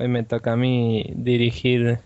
Hoy me toca a mí dirigir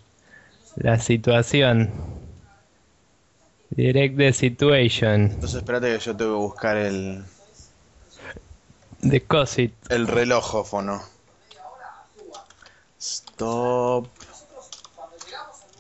la situación. Direct the situation. Entonces espérate que yo tengo que buscar el, The cosit. el relojófono. Stop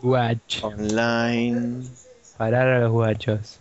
Watch. online. Parar a los guachos.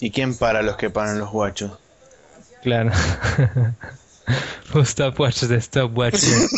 ¿Y quién para los que paran los guachos? Claro. Who stop watch the stop watching.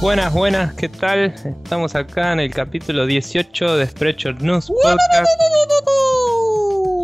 Buenas, buenas, ¿qué tal? Estamos acá en el capítulo 18 de Spreadshot News Podcast.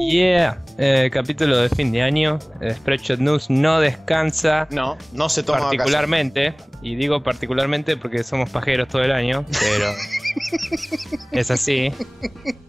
Yeah, eh, capítulo de fin de año. Eh, Spreadshot News no descansa No, no se toma vacaciones. particularmente, y digo particularmente porque somos pajeros todo el año, pero es así.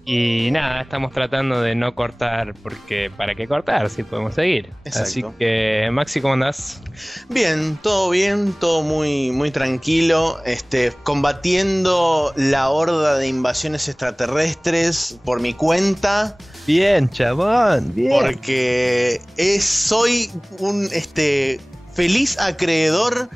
Y nada, estamos tratando de no cortar, porque ¿para qué cortar si podemos seguir? Exacto. Así que, Maxi, ¿cómo andás? Bien, todo bien, todo muy, muy tranquilo. Este, combatiendo la horda de invasiones extraterrestres por mi cuenta. Bien, chabón, bien. Porque es, soy un este, feliz acreedor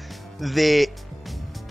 de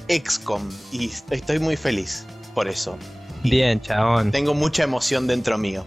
XCOM. Y estoy muy feliz por eso. Bien, chabón. Tengo mucha emoción dentro mío.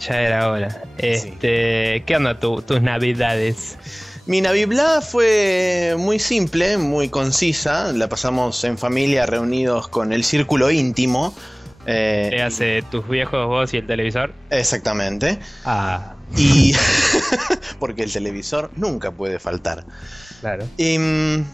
Ya era hora. Este, ¿Qué onda tu- tus navidades? Mi Navidad fue muy simple, muy concisa. La pasamos en familia, reunidos con el círculo íntimo. Eh, ¿Qué hace tus viejos vos y el televisor? exactamente. Ah, Y. porque el televisor nunca puede faltar. claro. Y, mm,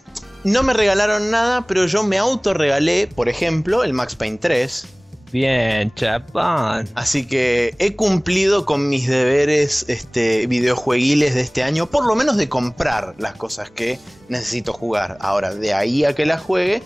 no me regalaron nada, pero yo me autorregalé, por ejemplo, el Max Payne 3. Bien, chabón. Así que he cumplido con mis deberes este, videojueguiles de este año, por lo menos de comprar las cosas que necesito jugar. Ahora, de ahí a que las juegue,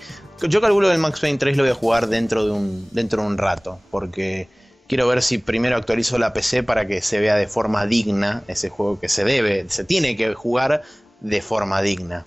yo calculo que el Max Payne 3 lo voy a jugar dentro de un, dentro de un rato, porque quiero ver si primero actualizo la PC para que se vea de forma digna ese juego que se debe, se tiene que jugar de forma digna.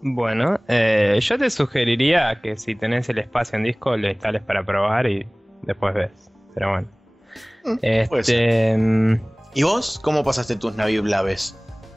Bueno, eh, yo te sugeriría que si tenés el espacio en disco lo instales para probar y después ves. Pero bueno. Mm, Este, mm, ¿Y vos? ¿Cómo pasaste tus Navidades?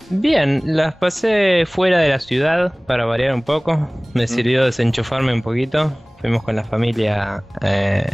bien, las pasé fuera de la ciudad para variar un poco. Me Mm. sirvió desenchufarme un poquito. Fuimos con la familia eh,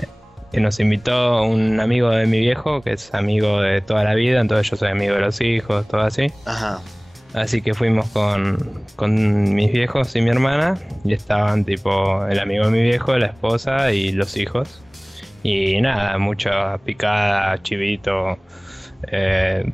que nos invitó un amigo de mi viejo, que es amigo de toda la vida, entonces yo soy amigo de los hijos, todo así. Ajá. Así que fuimos con, con mis viejos y mi hermana y estaban tipo el amigo de mi viejo, la esposa y los hijos. Y nada, mucha picada, chivito, eh,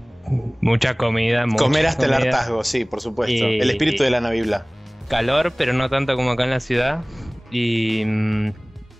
mucha comida. mucha Comer hasta el hartazgo, sí, por supuesto. Y- el espíritu de la Navidad. Calor, pero no tanto como acá en la ciudad. Y, mm,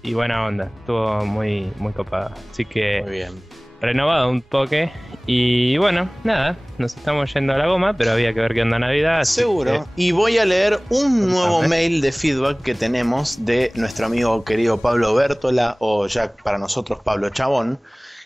y buena onda, estuvo muy, muy copada. Así que Muy bien. Renovado un toque. Y bueno, nada, nos estamos yendo a la goma, pero había que ver qué onda Navidad. Seguro. Y voy a leer un nuevo mail de feedback que tenemos de nuestro amigo querido Pablo Bertola, o ya para nosotros Pablo Chabón,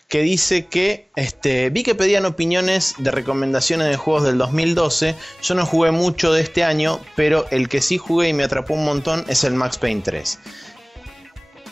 que dice que este, vi que pedían opiniones de recomendaciones de juegos del 2012. Yo no jugué mucho de este año, pero el que sí jugué y me atrapó un montón es el Max Payne 3.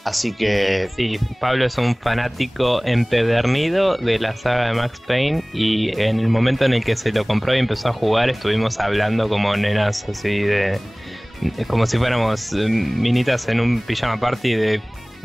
Así que Sí, Pablo es un fanático empedernido de la saga de Max Payne y en el momento en el que se lo compró y empezó a jugar estuvimos hablando como nenas así de... como si fuéramos eh, minitas en un pijama party de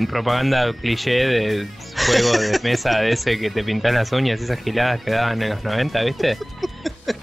propaganda cliché de juego de mesa de ese que te pintas las uñas, esas giladas que daban en los 90, ¿viste?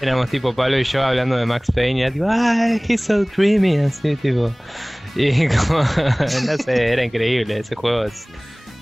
Éramos tipo Pablo y yo hablando de Max Payne y era tipo, ¡ay, he's so dreamy! Así tipo... Y como, no sé, era increíble. Ese juego es,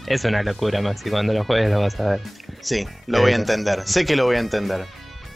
es una locura, Maxi. Cuando lo juegues lo vas a ver. sí, lo voy a Eh. entender. Sé que lo voy a entender.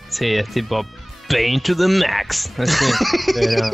Sí, es tipo Pain to the max. Así, pero,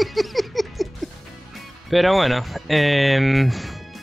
pero bueno, em,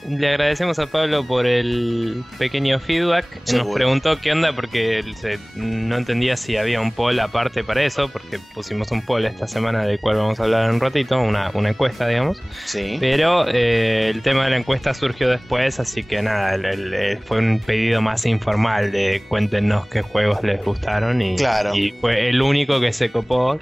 le agradecemos a Pablo por el pequeño feedback. Nos preguntó qué onda porque se- no entendía si había un poll aparte para eso, porque pusimos un poll esta semana del cual vamos a hablar en un ratito, una, una encuesta, digamos. Sí. Pero eh, el tema de la encuesta surgió después, así que nada, el- el- el- fue un pedido más informal de cuéntenos qué juegos les gustaron y, Claro. y fue el único que se copó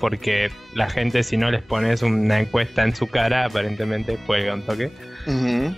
porque la gente si no les pones una encuesta en su cara, aparentemente cuelga un toque.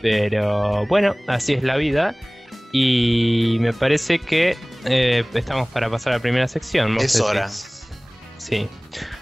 Pero bueno, así es la vida. Y me parece que eh, estamos para pasar a la primera sección. es hora. Sí.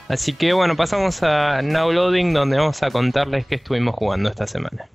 Así que bueno, pasamos a Now Loading, donde vamos a contarles qué estuvimos jugando esta semana.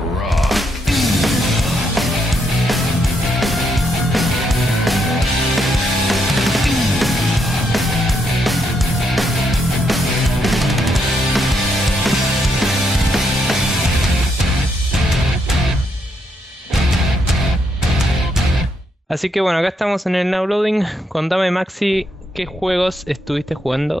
Así que bueno, acá estamos en el Now Loading. Contame, Maxi, ¿qué juegos estuviste jugando?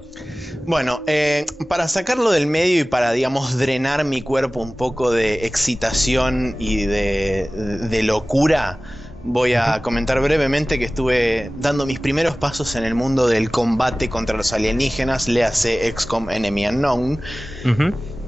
Bueno, eh, para sacarlo del medio y para, digamos, drenar mi cuerpo un poco de excitación y de, locura, voy a comentar brevemente que estuve dando mis primeros pasos en el mundo del combate contra los alienígenas, le hace XCOM Enemy Unknown.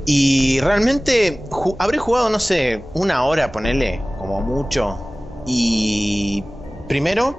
Y realmente habré jugado, no sé, una hora, ponele, como mucho. Y Primero,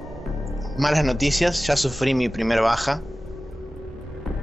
malas noticias, ya sufrí mi primera baja.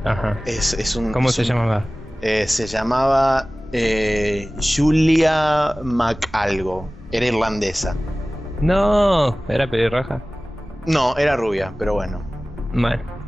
Ajá. Es, un, ¿Cómo se llamaba? Eh, se llamaba eh, Julia MacAlgo. Era irlandesa. No, era pelirroja. No, era rubia, pero bueno. Bueno.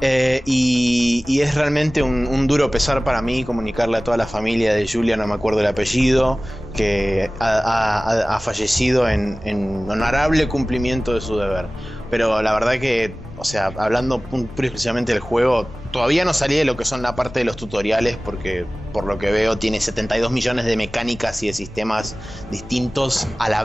Eh, y, es realmente un, duro pesar para mí comunicarle a toda la familia de Julia, no me acuerdo el apellido, que ha, fallecido en, honorable cumplimiento de su deber. Pero la verdad que, o sea, hablando pura exclusivamente del juego, todavía no salí de lo que son la parte de los tutoriales, porque por lo que veo tiene 72 millones de mecánicas y de sistemas distintos a la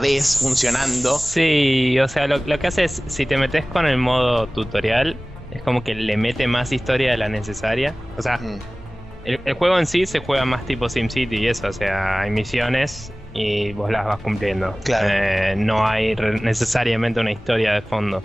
vez funcionando. Sí, o sea, lo, lo que hace es, si te metes con el modo tutorial, es como que le mete más historia de la necesaria. O sea, mm. el, juego en sí se juega más tipo SimCity y eso, o sea, hay misiones y vos las vas cumpliendo. Claro. Eh, no hay necesariamente una historia de fondo.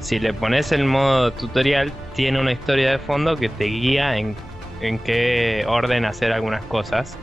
Si le pones el modo tutorial, tiene una historia de fondo que te guía en, en qué orden hacer algunas cosas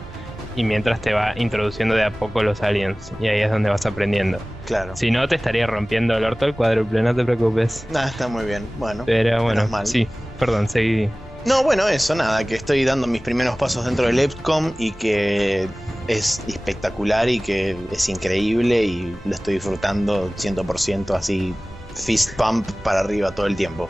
y mientras te va introduciendo de a poco los aliens. Y ahí es donde vas aprendiendo. Claro. Si no, te estaría rompiendo el orto el cuádruple, no te preocupes. Nada, está muy bien. Bueno. Pero bueno, sí, perdón, seguí. No, bueno, eso, nada, que estoy dando mis primeros pasos dentro del EPCOM y que es espectacular y que es increíble y lo estoy disfrutando 100% así, fist pump para arriba todo el tiempo.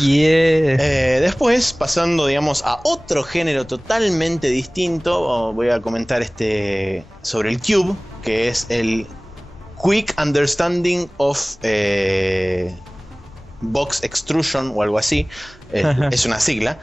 Eh, después, pasando, digamos, a otro género totalmente distinto, voy a comentar este sobre el Cube, que es el Quick Understanding of eh, Box Extrusion o algo así. es una sigla.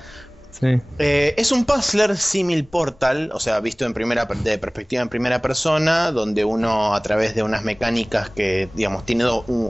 Eh, es un puzzler simil portal, o sea, visto en primera de perspectiva en primera persona, donde uno a través de unas mecánicas que, digamos, tiene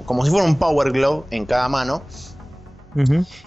como si fuera un power glove en cada mano,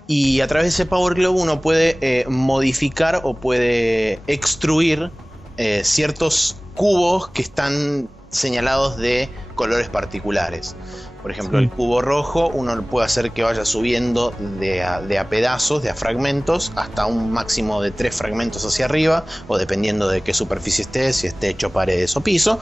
y a través de ese Power Glove uno puede eh, modificar o puede extruir eh, ciertos cubos que están señalados de colores particulares. Por ejemplo, el cubo rojo uno puede hacer que vaya subiendo de a, pedazos, de a fragmentos, hasta un máximo de tres fragmentos hacia arriba, o dependiendo de qué superficie esté, si esté hecho paredes o piso.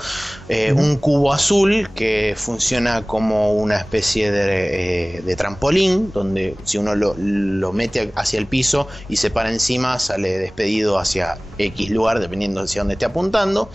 Eh, un cubo azul que funciona como una especie de, eh, trampolín, donde si uno lo, mete hacia el piso y se para encima, sale despedido hacia X lugar, dependiendo de hacia dónde esté apuntando.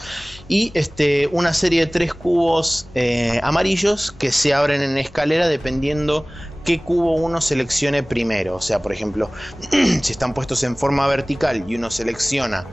Y este, una serie de tres cubos eh, amarillos que se abren en escalera dependiendo qué cubo uno seleccione primero. O sea, por ejemplo, si están puestos en forma vertical y uno selecciona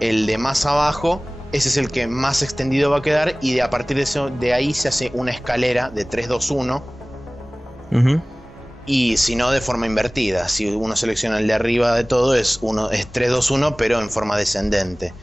el de más abajo, ese es el que más extendido va a quedar y de, a partir de, eso, de ahí se hace una escalera de 3, 2, 1. Y si no, de forma invertida. Si uno selecciona el de arriba de todo, es, uno, es 3, 2, 1, pero en forma descendente.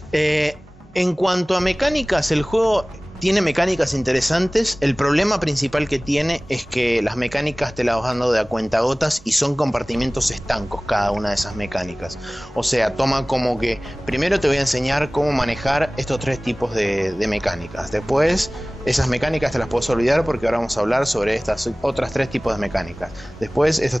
Eh, en cuanto a mecánicas, el juego tiene mecánicas interesantes. El problema principal que tiene es que las mecánicas te las vas dando de a cuenta gotas y son compartimientos estancos cada una de esas mecánicas. O sea, toma como que primero te voy a enseñar cómo manejar estos tres tipos de, mecánicas. Después, esas mecánicas te las puedes olvidar porque ahora vamos a hablar sobre estas otras tres tipos de mecánicas. Después, estas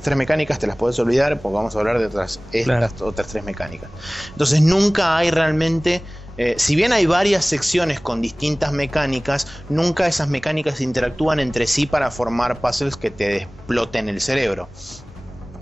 tres mecánicas te las puedes olvidar porque vamos a hablar de otras, estas otras tres mecánicas. Entonces, nunca hay realmente eh, si bien hay varias secciones con distintas mecánicas, nunca esas mecánicas interactúan entre sí para formar puzzles que te exploten el cerebro.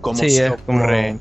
como sí, se es como, ocurre.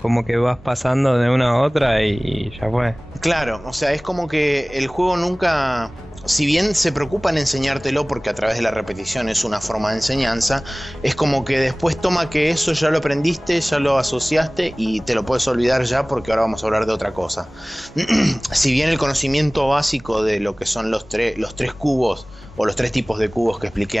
como que vas pasando de una a otra y ya fue. Claro, o sea, es como que el juego nunca. Si bien se preocupa en enseñártelo porque a través de la repetición es una forma de enseñanza, es como que después toma que eso ya lo aprendiste, ya lo asociaste y te lo puedes olvidar ya porque ahora vamos a hablar de otra cosa. si bien el conocimiento básico de lo que son los, tres los tres cubos o los tres tipos de cubos que expliqué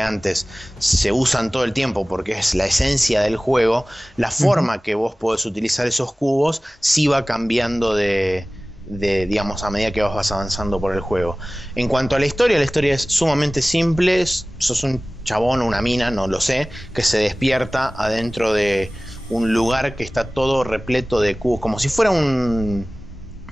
antes se usan todo el tiempo porque es la esencia del juego, la forma que vos podés utilizar esos cubos sí va cambiando de, de, digamos, a medida que vas avanzando por el juego. En cuanto a la historia, la historia es sumamente simple, sos un chabón o una mina, no lo sé, que se despierta adentro de un lugar que está todo repleto de cubos, como si fuera un,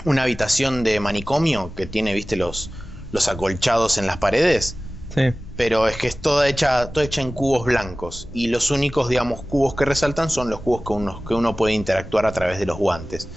una habitación de manicomio que tiene, viste, los, los acolchados en las paredes. Sí. Pero es que es toda hecha, toda hecha en cubos blancos. Y los únicos, digamos, cubos que resaltan son los cubos que uno, que uno puede interactuar a través de los guantes.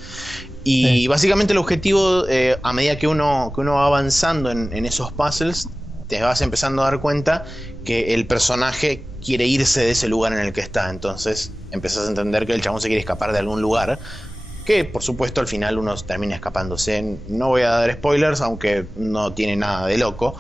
Y Sí. básicamente el objetivo, eh, a medida que uno, que uno va avanzando en, en esos puzzles, te vas empezando a dar cuenta que el personaje quiere irse de ese lugar en el que está. Entonces empezás a entender que el chabón se quiere escapar de algún lugar. Que por supuesto al final uno termina escapándose. No voy a dar spoilers, aunque no tiene nada de loco.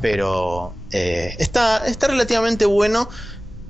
Pero eh, está, está relativamente bueno.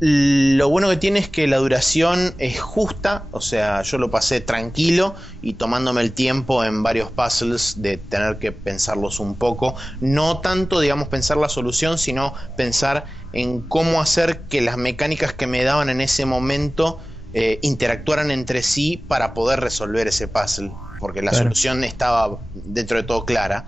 Lo bueno que tiene es que la duración es justa, o sea, yo lo pasé tranquilo y tomándome el tiempo en varios puzzles de tener que pensarlos un poco. No tanto, digamos, pensar la solución, sino pensar en cómo hacer que las mecánicas que me daban en ese momento eh, interactuaran entre sí para poder resolver ese puzzle. Porque la Claro. solución estaba dentro de todo clara.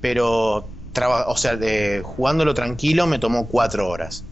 Pero, traba- o sea, de- jugándolo tranquilo me tomó cuatro horas.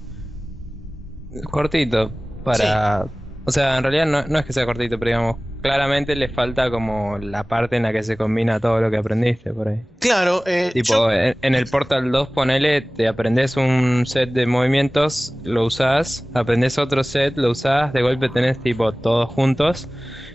Cortito, para... O sea, en realidad no, no es que sea cortito, pero digamos, claramente le falta como la parte en la que se combina todo lo que aprendiste por ahí. Claro, eh, Tipo, yo- en, en el Portal 2 ponele, te aprendes un set de movimientos, lo usás, aprendes otro set, lo usás, de golpe tenés tipo todos juntos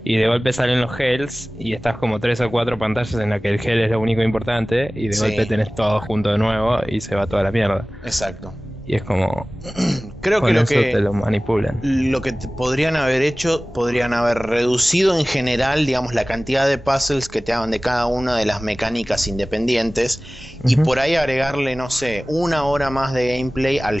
y de golpe salen los hells y estás como tres o cuatro pantallas en la que el gel es lo único importante y de Sí. golpe tenés todo junto de nuevo y se va toda la mierda. exacto. Y es como, Creo que lo eso que te lo manipulan. lo que podrían haber hecho, podrían haber reducido en general, digamos, la cantidad de puzzles que te hagan de cada una de las mecánicas independientes y por ahí agregarle, no sé, una hora más de gameplay al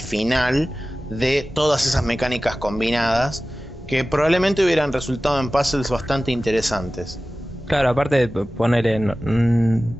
final de todas esas mecánicas combinadas que probablemente hubieran resultado en puzzles bastante interesantes. Claro, aparte de ponerle,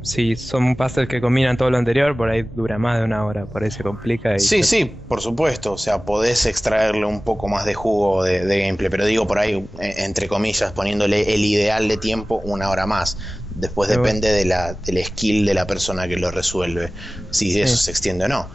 si son puzzles que combinan todo lo anterior, por ahí dura más de una hora, por ahí se complica y Sí, sí, por supuesto. O sea, podés extraerle un poco más de jugo de, de gameplay, pero digo por ahí, eh, entre comillas, poniéndole el ideal de tiempo una hora más. Después Pero depende de la, del skill de la persona que lo resuelve, si eso Sí. se extiende o no.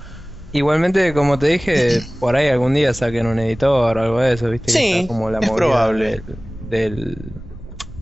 Igualmente, como te dije, por ahí algún día saquen un editor o algo de eso, viste que Sí, está como la es probable. Del, del,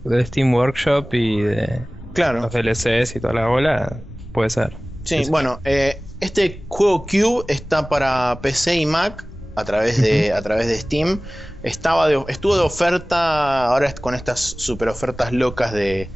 del Steam Workshop y de Claro. los DLCs y toda la bola, puede ser. Sí, Sí. bueno, eh, este juego Cube está para PC y Mac a través de, a través de Steam. Estaba de- estuvo de oferta, ahora con estas super ofertas locas de,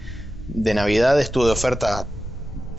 de Navidad, estuvo de oferta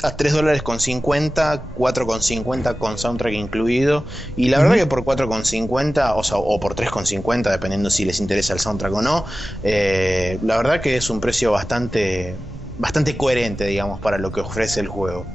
a 3 dólares con 50, 4 con 50 con soundtrack incluido. Y la verdad Ujú. que por 4 con 50, o sea, o por 3 con 50, dependiendo si les interesa el soundtrack o no, eh, la verdad que es un precio bastante, bastante coherente, digamos, para lo que ofrece el juego.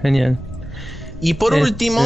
Genial. Y por Este, último,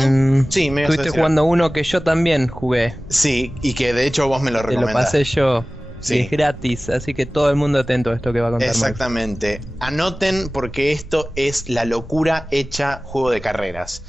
sí, me Estuviste jugando uno que yo también jugué. Sí, y que de hecho vos me lo Te lo recomendaste. pasé yo. Sí. Es gratis, así que todo el mundo atento a esto que va a contar Max. Exactamente. Anoten porque esto es la locura hecha juego de carreras.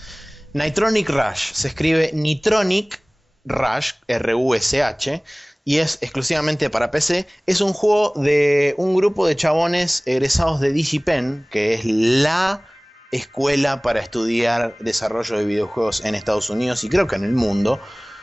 Nitronic Rush se escribe Nitronic Rush, R-U-S-H, y es exclusivamente para PC. Es un juego de un grupo de chabones egresados de DigiPen, que es la escuela para estudiar desarrollo de videojuegos en Estados Unidos y creo que en el mundo.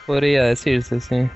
Podría decirse, sí.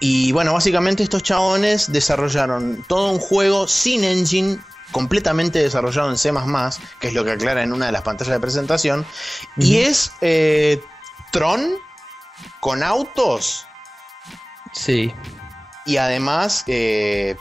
Y bueno, básicamente estos chabones desarrollaron todo un juego sin engine, completamente desarrollado en C, que es lo que aclara en una de las pantallas de presentación. Y es eh, Tron con autos Sí. y además eh,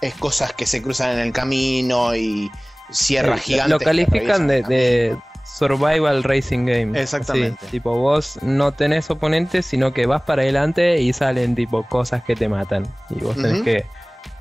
es cosas que se cruzan en el camino y sierras Eh, gigantes. Lo califican de survival racing game. Exactamente. tipo, vos no tenés oponentes, sino que vas para adelante y salen tipo cosas que te matan. Y vos tenés que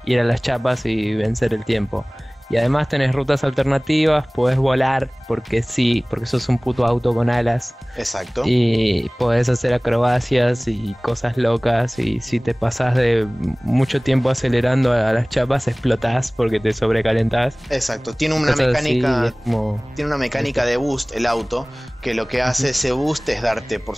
ir a las chapas y vencer el tiempo. Y además tenés rutas alternativas, podés volar, porque sí, porque sos un puto auto con alas. Exacto. Y podés hacer acrobacias y cosas locas. Y si te pasás de mucho tiempo acelerando a las chapas, explotás porque te sobrecalentás. Exacto. Tiene una Cosas mecánica. como- Tiene una mecánica de boost el auto, que lo que hace ese boost es darte, por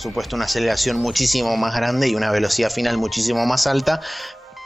supuesto, una aceleración muchísimo más grande y una velocidad final muchísimo más alta.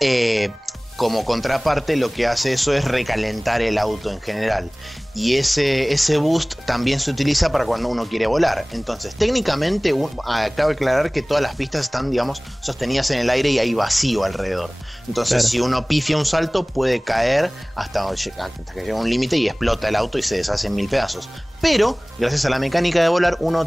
Eh, como contraparte, lo que hace eso es recalentar el auto en general. Y ese, ese boost también se utiliza para cuando uno quiere volar. Entonces, técnicamente, un- ah, cabe aclarar que todas las pistas están, digamos, sostenidas en el aire y hay vacío alrededor. Entonces, Claro. si uno pifia un salto, puede caer hasta, hasta que llega un límite y explota el auto y se deshace en mil pedazos. Pero, gracias a la mecánica de volar, uno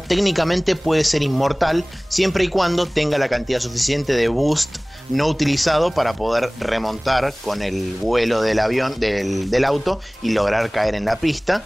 técnicamente puede ser inmortal siempre y cuando tenga la cantidad suficiente de boost no utilizado para poder remontar con el vuelo del avión, del, del auto y lograr caer en la pista.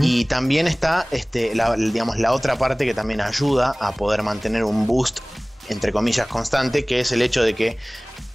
Y también está este, la, digamos, la otra parte que también ayuda a poder mantener un boost, entre comillas, constante, que es el hecho de que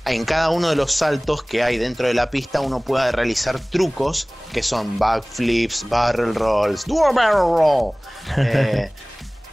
en cada uno de los saltos que hay dentro de la pista uno pueda realizar trucos que son backflips, barrel rolls, dual barrel roll, eh,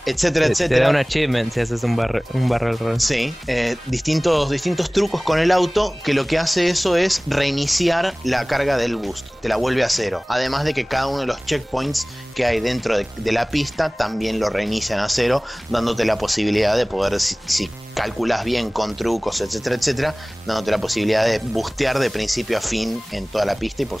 etcétera, Te- Te etcétera. da un achievement si haces un, barre- un barrel roll. Sí, eh, distintos, distintos trucos con el auto que lo que hace eso es reiniciar la carga del boost, te la vuelve a cero. Además de que cada uno de los checkpoints que hay dentro de, de la pista también lo reinician a cero, dándote la posibilidad de poder, si, si calculas bien con trucos, etcétera, etcétera, dándote la posibilidad de boostear de principio a fin en toda la pista y por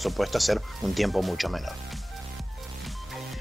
supuesto hacer un tiempo mucho menor.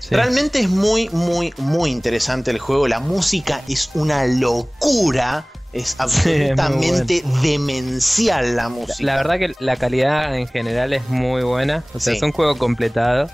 Sí. Realmente es muy, muy, muy interesante el juego. La música es una locura. Es absolutamente demencial la música. La verdad que la calidad en general es muy buena. O sea, Sí. es un juego completado.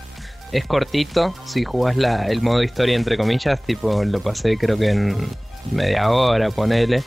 Es cortito. Si jugás la, el modo historia, entre comillas, tipo lo pasé creo que en media hora, ponele.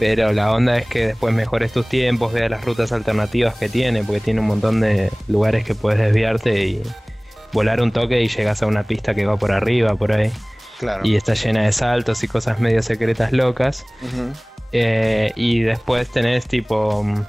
Pero la onda es que después mejores tus tiempos, veas las rutas alternativas que tiene, porque tiene un montón de lugares que puedes desviarte y volar un toque y llegas a una pista que va por arriba, por ahí. Claro. Y está llena de saltos y cosas medio secretas locas. Eh, y después tenés tipo mm,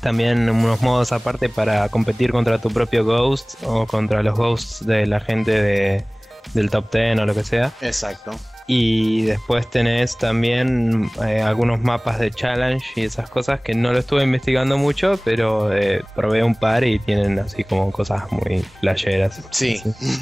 también unos modos aparte para competir contra tu propio Ghost o contra los Ghosts de la gente de, del top 10 o lo que sea. Exacto. Y después tenés también eh, algunos mapas de challenge y esas cosas que no lo estuve investigando mucho, pero eh, probé un par y tienen así como cosas muy playeras. Sí.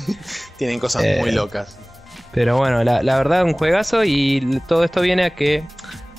Tienen cosas Eh, muy locas. Pero bueno, la, la verdad, un juegazo y todo esto viene a que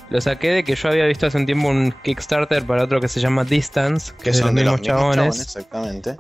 lo saqué de que yo había visto hace un tiempo un Kickstarter para otro que se llama Distance, que, Que de son de los mismos chabones, chabones, exactamente.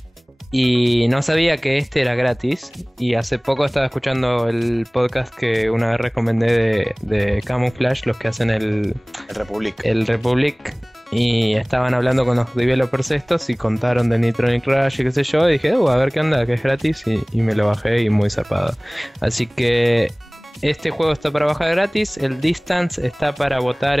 Y no sabía que este era gratis. Y hace poco estaba escuchando el podcast que una vez recomendé de, de Camouflage, los que hacen el, El Republic. el Republic. Y estaban hablando con los developers estos y contaron del Nitronic Rush y qué sé yo. Y dije, "Uh, a ver qué onda, que es gratis. Y, y me lo bajé y muy zarpado. Así que este juego está para bajar gratis. El Distance está para votar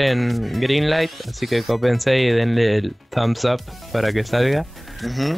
en Greenlight. Así que cópense y denle el thumbs up para que salga.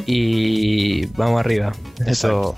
Y vamos arriba. Eso,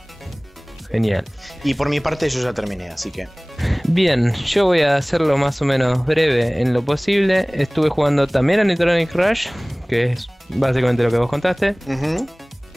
genial. Y por mi parte yo ya terminé, así que. Bien, yo voy a hacerlo más o menos breve en lo posible. Estuve jugando también a Nitronic Rush, que es básicamente lo que vos contaste.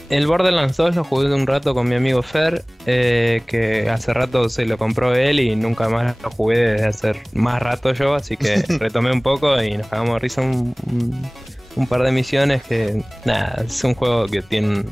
El Borderlands 2 lo jugué un rato con mi amigo Fer, eh, que hace rato se lo compró él y nunca más lo jugué desde hace más rato yo, así que retomé un poco y nos cagamos de risa un, un- un par de misiones que, nada, es un juego que tiene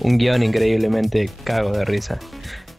un, guion increíblemente cago de risa.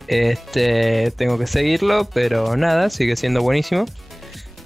Este, tengo que seguirlo, pero nada, sigue siendo buenísimo.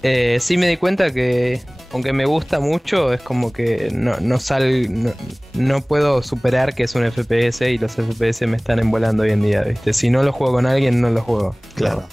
Eh, sí me di cuenta que, aunque me gusta mucho, es como que no, no sal, no, no puedo superar que es un FPS y los FPS me están envolando hoy en día, ¿viste? Si no lo juego con alguien, no lo juego. Claro. No,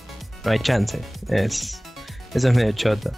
no hay chance. Es, eso es medio choto.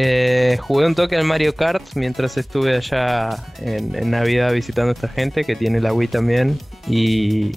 Eh, jugué un toque al Mario Kart mientras estuve allá en, en Navidad visitando a esta gente que tiene la Wii también. Y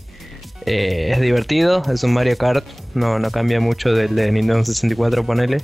eh, es divertido, es un Mario Kart, no, no cambia mucho del de Nintendo 64, ponele.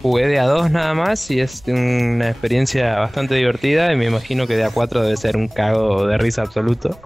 Jugué de A2 nada más y es una experiencia bastante divertida y me imagino que de A4 debe ser un cago de risa absoluto.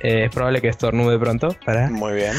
Eh, es probable que estornude pronto, para. Muy bien.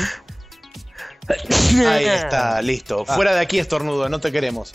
Ahí está, listo. Fuera de aquí estornudo, no te queremos.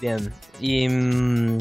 Bien. Y mm,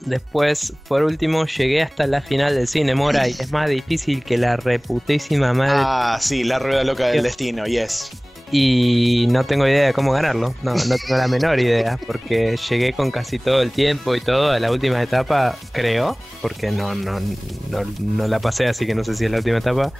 después, por último, llegué hasta la final del cine, Mora, y es más difícil que la reputísima madre. Ah, sí, la rueda loca del destino, yes. Y no tengo idea de cómo ganarlo. No, no tengo la menor idea. Porque llegué con casi todo el tiempo y todo a la última etapa, creo. Porque no, no, no, no la pasé, así que no sé si es la última etapa.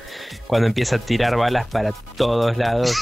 Cuando empieza a tirar balas para todos lados.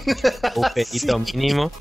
un pelito mínimo.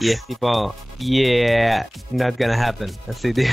Y es tipo, yeah, not gonna happen. Así, tipo.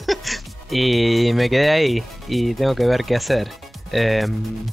y me quedé ahí. Y tengo que ver qué hacer. Em,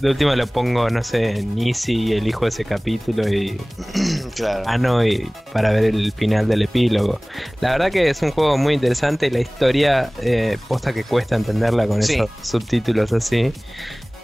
de última lo pongo, no sé, en Easy y elijo ese capítulo y. claro. Ah, no, y para ver el final del epílogo. La verdad que es un juego muy interesante y la historia, eh, posta que cuesta entenderla con Sí. esos subtítulos así.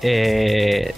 Eh,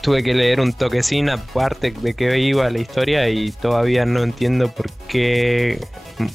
tuve que leer un toquecín aparte de qué iba la historia y todavía no entiendo por qué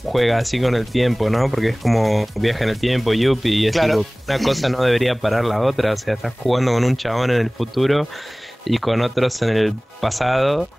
juega así con el tiempo, ¿no? Porque es como viaja en el tiempo, yupi, y es Claro. tipo, una cosa no debería parar la otra, o sea, estás jugando con un chabón en el futuro y con otros en el pasado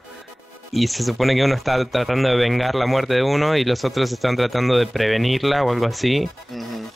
y se supone que uno está tratando de vengar la muerte de uno y los otros están tratando de prevenirla o algo así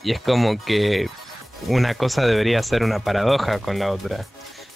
y es como que una cosa debería ser una paradoja con la otra.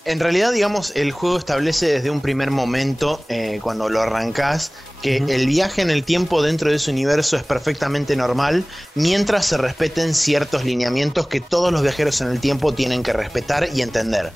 En realidad, digamos, el juego establece desde un primer momento, eh, cuando lo arrancás, que el viaje en el tiempo dentro de ese universo es perfectamente normal, mientras se respeten ciertos lineamientos que todos los viajeros en el tiempo tienen que respetar y entender.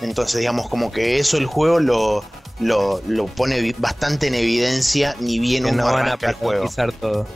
Entonces, digamos, como que eso el juego lo, lo, lo pone bastante en evidencia, ni bien Que uno no van a arranca el juego. patentizar todo.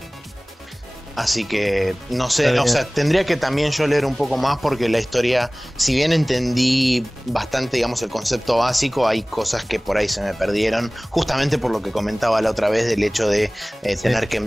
Así que no sé, o sea, tendría que también yo leer un poco más porque la historia, si bien entendí bastante, digamos, el concepto básico, hay cosas que por ahí se me perdieron, justamente por lo que comentaba la otra vez del hecho de eh, Sí. tener que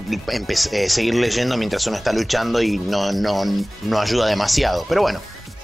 eh, seguir leyendo mientras uno está luchando y no, no, no ayuda demasiado. Pero bueno,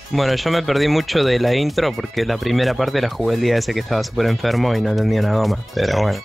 Bueno, yo me perdí mucho de la intro porque la primera parte la jugué el día ese que estaba súper enfermo y no entendía una goma. Pero Claro. bueno.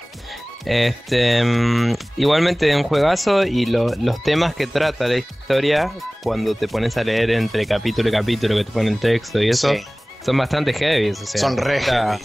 Este, mm, igualmente un juegazo y lo- los temas que trata la historia, cuando te pones a leer entre capítulo y capítulo que te ponen texto y eso, sí, son bastante heavy. O sea, son re heavy.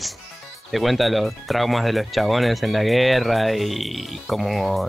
Te cuenta los traumas de los chabones en la guerra y como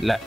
la,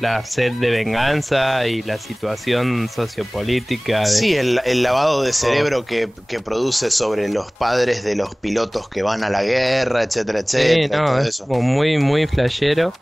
la sed de venganza y la situación sociopolítica. De, Sí, el, el lavado de cerebro que, que produce sobre los padres de los pilotos que van a la guerra, etcétera, Sí, etcétera. no, todo es eso. como muy, muy flashero.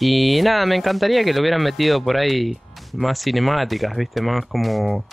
Y nada, me encantaría que lo hubieran metido por ahí más cinemáticas, ¿viste? Más como.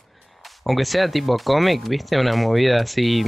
Aunque sea tipo cómic, ¿viste? Una movida así.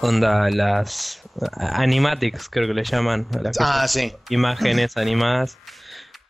Onda, las. Animatics, creo que le llaman. a las Ah, sí. Imágenes animadas.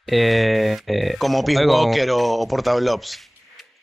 Eh, eh, Como Peace Walker o, o Portable Ops.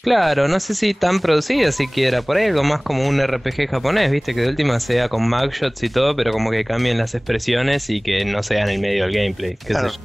Claro, no sé si tan producida siquiera, por ahí algo más como un RPG japonés, viste, que de última sea con mugshots y todo, pero como que cambien las expresiones y que no sea en el medio del gameplay, qué sé Claro. yo.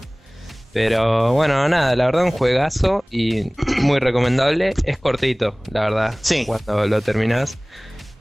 Pero bueno, nada, la verdad un juegazo y muy recomendable, es cortito, la verdad, Sí. cuando lo terminás.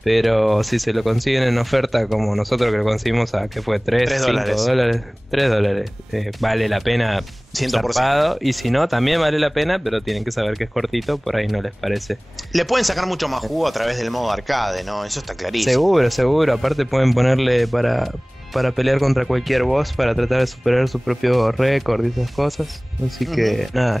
Pero si se lo consiguen en oferta como nosotros que lo conseguimos a que fue 3, Tres 5 dólares. dólares, 3 dólares, eh, vale la pena 100%. zarpado, y si no, también vale la pena, pero tienen que saber que es cortito, por ahí no les parece. Le pueden sacar mucho más jugo a través del modo arcade, ¿no? Eso está clarísimo. Seguro, seguro. Aparte pueden ponerle para, para pelear contra cualquier boss, para tratar de superar su propio récord y esas cosas. Así que nada,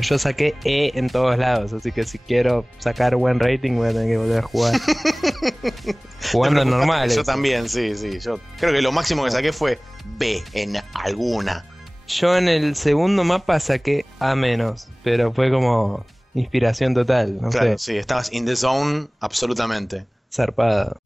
yo saqué E en todos lados, así que si quiero sacar buen rating voy a tener que volver a jugar. Jugando No normales. Yo también, sí, sí. Yo creo que lo máximo que saqué fue B en alguna. Yo en el segundo mapa saqué A menos, pero fue como inspiración total, no claro, sé, sí, estabas in the zone absolutamente. zarpada.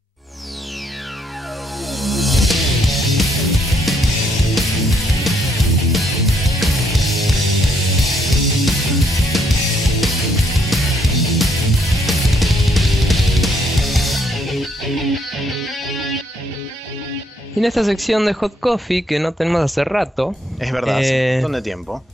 Y en esta sección de Hot Coffee que no tenemos hace rato, Es verdad, hace Eh, un montón de tiempo.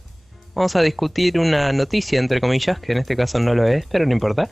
Vamos a discutir una noticia, entre comillas, que en este caso no lo es, pero no importa.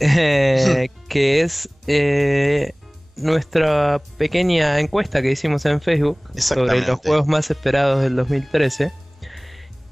eh, que es eh, nuestra pequeña encuesta que hicimos en Facebook sobre los juegos más esperados del 2013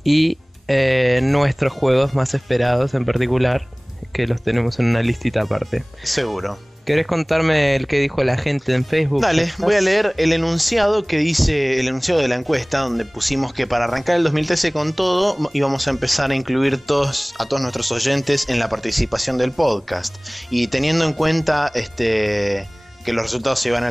y eh, nuestros juegos más esperados en particular, que los tenemos en una listita aparte. Seguro. ¿Querés contarme el que dijo la gente en Facebook? Dale, voy a leer el enunciado que dice, el enunciado de la encuesta, donde pusimos que para arrancar el 2013 con todo, íbamos a empezar a incluir todos, a todos nuestros oyentes en la participación del podcast. Y teniendo en cuenta este que los resultados se iban a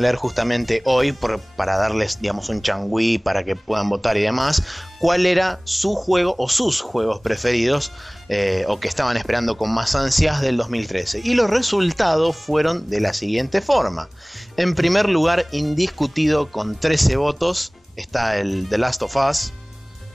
leer justamente hoy para darles, digamos, un changüí para que puedan votar y demás, cuál era su juego o sus juegos preferidos eh, o que estaban esperando con más ansias del 2013. Y los resultados fueron de la siguiente forma. En primer lugar, indiscutido con 13 votos, está el The Last of Us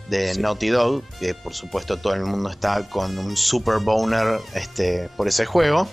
de Naughty Dog, que por supuesto todo el mundo está con un super boner este, por ese juego.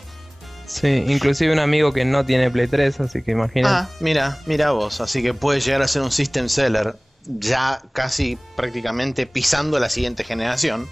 Sí, inclusive un amigo que no tiene Play 3, así que imagina. Ah, mira, mira vos, así que puede llegar a ser un system seller ya casi prácticamente pisando la siguiente generación.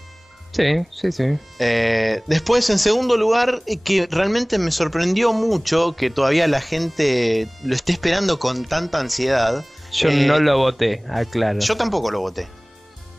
Sí, sí, sí. Eh, después, en segundo lugar, que realmente me sorprendió mucho que todavía la gente lo esté esperando con tanta ansiedad. Yo eh, no lo voté, aclaro. Yo tampoco lo voté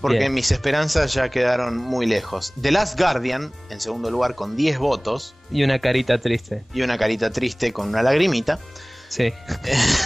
porque mis esperanzas ya quedaron muy lejos. The Last Guardian, en segundo lugar, con 10 votos. Y una carita triste. Y una carita triste con una lagrimita. Sí.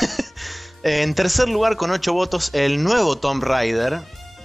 en tercer lugar, con 8 votos, el nuevo Tomb Raider.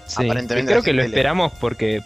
Sí. Aparentemente. Creo que lo esperamos porque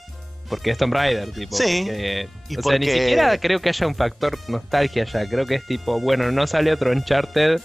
porque es Tomb Raider, tipo. Sí. o sea, ni siquiera creo que haya un factor nostalgia ya. Creo que es tipo, bueno, no sale otro Uncharted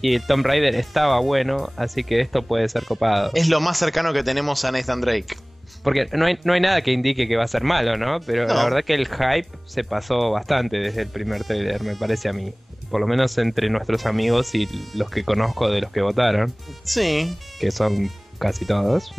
y el Tomb Raider estaba bueno, así que esto puede ser copado. Es lo más cercano que tenemos a Nathan Drake. Porque no hay, no hay nada que indique que va a ser malo, ¿no? Pero la verdad que el hype se pasó bastante desde el primer trailer, me parece a mí. Por lo menos entre nuestros amigos y los que conozco de los que votaron. Sí. Que son casi todos.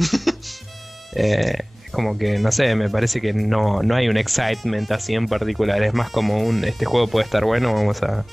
eh, como que, no sé, me parece que no, no hay un excitement así en particular. Es más como un, este juego puede estar bueno, vamos a,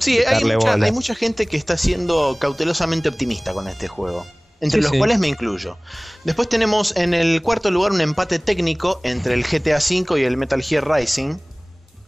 Sí, hay mucha, gente que está siendo cautelosamente optimista con este juego. Entre los cuales me incluyo. Después tenemos en el cuarto lugar un empate técnico entre el GTA V y el Metal Gear Rising.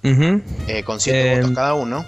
Eh, con 7 votos em, cada uno.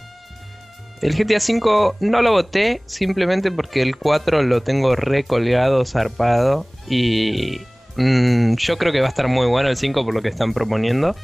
El GTA V no lo voté simplemente porque el 4 lo tengo recolgado, zarpado. Y mm, yo creo que va a estar muy bueno el 5 por lo que están proponiendo.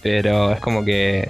Pero es como que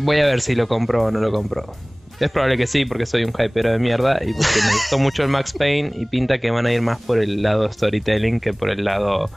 Voy a ver si lo compro o no lo compro. Es probable que sí, porque soy un hypero de mierda y porque me gustó mucho el Max Payne y pinta que van a ir más por el lado storytelling que por el lado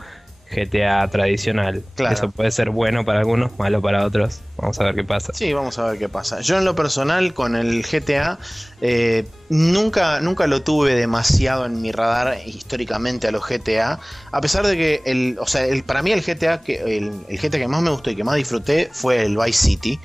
GTA tradicional. Eso puede ser bueno para algunos, malo para otros. Vamos a ver qué pasa. Sí, vamos a ver qué pasa. Yo en lo personal con el GTA eh, nunca, nunca lo tuve demasiado en mi radar históricamente a los GTA. A pesar de que el, o sea, el, para mí el GTA que el, el GTA que más me gustó y que más disfruté fue el Vice City.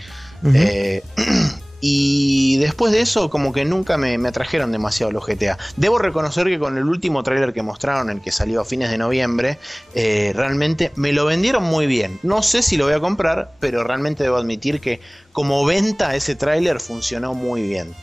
Eh, y después de eso, como que nunca me, atrajeron demasiado los GTA. Debo reconocer que con el último tráiler que mostraron, el que salió a fines de noviembre, eh, realmente me lo vendieron muy bien. No sé si lo voy a comprar, pero realmente debo admitir que como venta ese tráiler funcionó muy bien.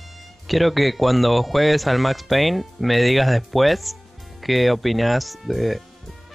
Quiero que cuando juegues al Max Payne me digas después qué opinas de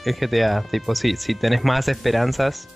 el GTA. Tipo, si, si tenés más esperanzas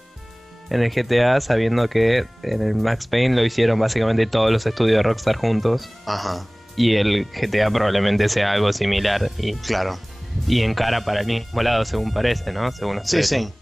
en el GTA, sabiendo que en el Max Payne lo hicieron básicamente todos los estudios de Rockstar juntos. Ajá. Y el GTA probablemente sea algo similar. Y, claro. Y encara para el mismo lado, según parece, ¿no? Según sí, sí.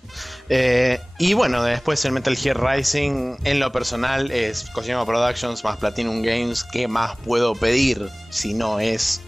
Eh, y bueno, después el Metal Gear Rising, en lo personal, es Kojima Productions más Platinum Games. ¿Qué más puedo pedir si no es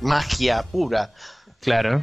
magia pura? Claro.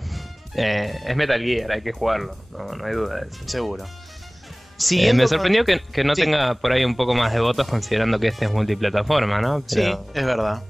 Eh, es Metal Gear, hay que jugarlo, no, no hay duda de eso. Seguro. Eh, me sorprendió que, no tenga por ahí un poco más de votos considerando que este es multiplataforma, ¿no? Sí, es verdad.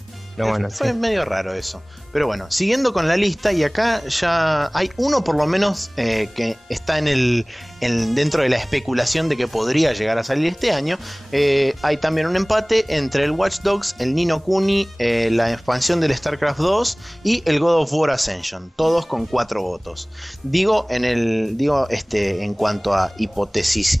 Pero bueno, fue medio raro eso. Pero bueno, siguiendo con la lista, y acá ya hay uno por lo menos eh, que está en el, dentro de la especulación de que podría llegar a salir este año. Eh, hay también un empate entre el Watch Dogs, el Nino Kuni, eh, la expansión del StarCraft 2 y el God of War Ascension, todos con cuatro votos. Digo en el, digo este, en cuanto a hipótesis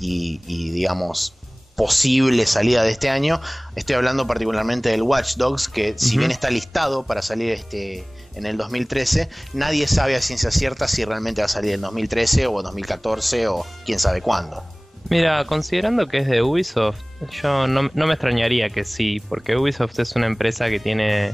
y, y digamos posible salida de este año. Estoy hablando particularmente del Watch Dogs, que si bien está listado para salir este en el 2013, nadie sabe a ciencia cierta si realmente va a salir en 2013 o 2014 o quién sabe cuándo. Mira, considerando que es de Ubisoft, yo no, me extrañaría que sí, porque Ubisoft es una empresa que tiene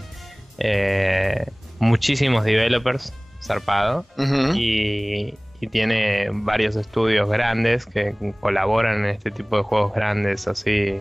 eh, muchísimos developers zarpado y, y tiene varios estudios grandes que colaboran en este tipo de juegos grandes así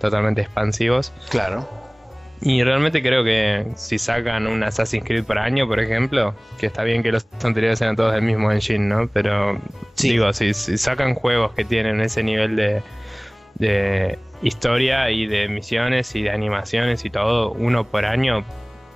totalmente expansivos. Claro. Y realmente creo que si sacan un Assassin's Creed por año, por ejemplo, que está bien que los anteriores sean todos del mismo engine, ¿no? Pero Sí. digo, si, si sacan juegos que tienen ese nivel de, de historia y de misiones y de animaciones y todo, uno por año,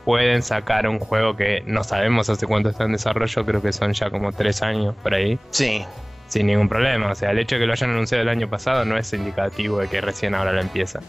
pueden sacar un juego que no sabemos hace cuánto está en desarrollo, creo que son ya como tres años por ahí, Sí, sin ningún problema. O sea, el hecho de que lo hayan anunciado el año pasado no es indicativo de que recién ahora lo empieza.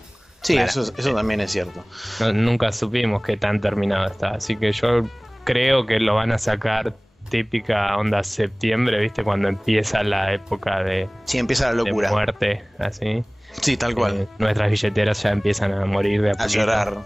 sí, eso, eso también es cierto. No- nunca supimos qué tan terminado está. Así que yo creo que lo van a sacar típica onda septiembre, ¿viste? Cuando empieza la época de, Sí, empieza la de locura. muerte, así. Sí, tal cual. Eh, nuestras billeteras ya empiezan a morir de a, a llorar.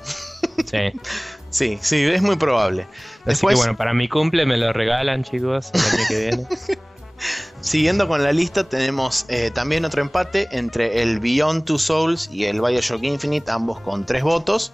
Sí. Sí, sí, es muy probable. Así Después, que bueno, para mi cumple me lo regalan, chicos, el año que viene. siguiendo con la lista, tenemos eh, también otro empate entre el Beyond Two Souls y el Bioshock Infinite, ambos con tres votos.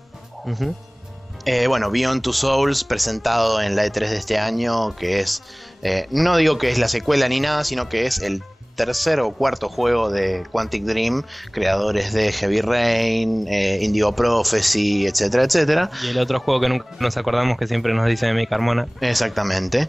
Eh, bueno, Beyond Two Souls, presentado en la E3 de este año, que es, eh, no digo que es la secuela ni nada, sino que es el tercer o cuarto juego de Quantic Dream, creadores de Heavy Rain, eh, Indigo Prophecy, etcétera, etcétera. Y el otro juego que nunca nos acordamos que siempre nos dice mi Carmona. Exactamente.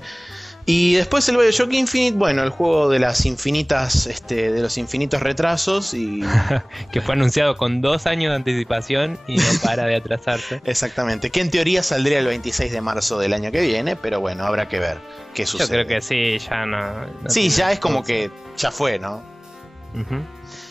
Y después el Bioshock Infinite, bueno, el juego de las infinitas, este, de los infinitos retrasos y que fue anunciado con dos años de anticipación y no para de atrasarse. exactamente, que en teoría saldría el 26 de marzo del año que viene, pero bueno, habrá que ver qué Yo sucede. creo que sí, ya no. no Sí, ya es como que ya fue, ¿no?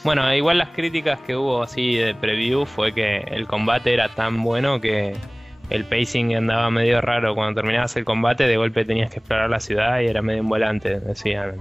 Bueno, igual las críticas que hubo así de preview fue que el combate era tan bueno que el pacing andaba medio raro. Cuando terminabas el combate, de golpe tenías que explorar la ciudad y era medio en volante, decían.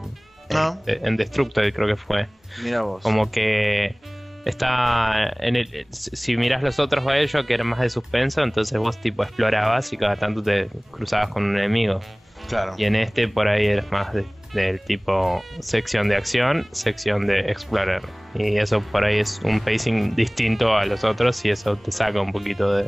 Ah. En, en Destructoid creo que fue. Mira vos. Como que está en el, si mirás los otros Bioshock que eran más de suspenso, entonces vos tipo explorabas y cada tanto te cruzabas con un enemigo. Claro. Y en este por ahí eres más de- del tipo sección de acción, sección de explorer. Y eso por ahí es un pacing distinto a los otros y eso te saca un poquito de,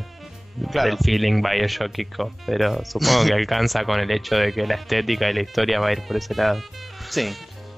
Claro. del feeling Bioshockico. Pero supongo que alcanza con el hecho de que la estética y la historia va a ir por ese lado. Sí.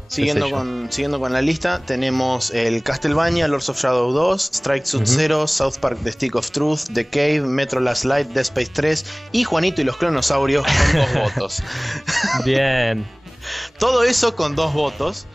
Siguiendo con, siguiendo con la lista, tenemos el Castlevania, Lords of Shadow 2, Strike. 0, South Park The Stick of Truth, The Cave, Metro Last Light, Dead Space 3 y Juanito y los Clonosaurios con dos votos. Bien. Todo eso con dos votos.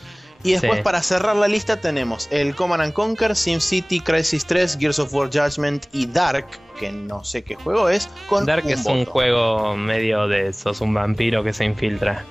Y después Sí. para cerrar la lista tenemos el Command and Conquer, SimCity, Crisis 3, Gears of War Judgment y Dark, que no sé qué juego es, con Dark un es un juego medio de sos un vampiro que se infiltra.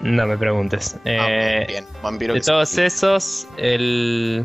No me preguntes. Ah, Eh, bien, bien, vampiro de que se- todos esos, el.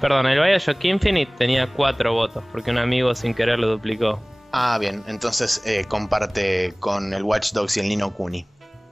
Perdón, el Bioshock Infinite tenía cuatro votos porque un amigo sin querer lo duplicó. Ah, bien, entonces eh, comparte con el Watch Dogs y el Nino Kuni.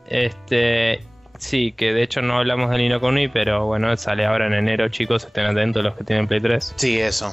Este. Sí, que de hecho no hablamos del Nino Kuni, pero bueno, sale ahora en enero, chicos, estén atentos los que tienen Play 3. Sí, eso.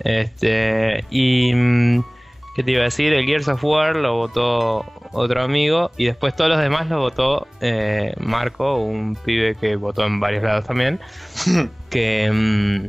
Este. Y. mm, ¿Qué te iba a decir? El Gears of War lo votó otro amigo y después todos los demás lo votó eh, Marco, un pibe que votó en varios lados también. que mm,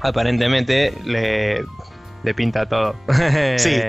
aparentemente le, le pinta todo. Sí.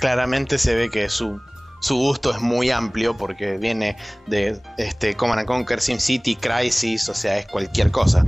Claramente se ve que su, su gusto es muy amplio porque viene de este, Command and Conquer, SimCity, Crisis, o sea, es cualquier cosa.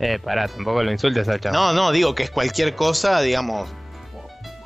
Eh, pará, tampoco lo insultes al chavo. No, no, digo que es cualquier cosa, digamos,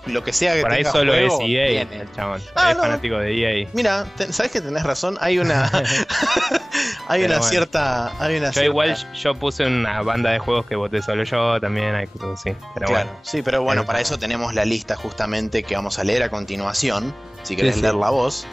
lo que sea que Por ahí tenga solo juego, es EA, viene. el chabón. Ah, es no. fanático de E EA. Mira, sabes que tenés razón, hay una hay Pero una bueno. cierta hay una Yo cierta- igual yo puse una banda de juegos que voté solo yo, también hay cosas así. Pero Claro, bueno. sí, pero bueno, Pero- para eso tenemos la lista justamente que vamos a leer a continuación. Si querés sí. leer la voz.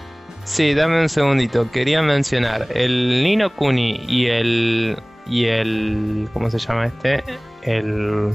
Sí, dame un segundito. Quería mencionar el Nino Kuni y el. y el. ¿Cómo se llama este? El.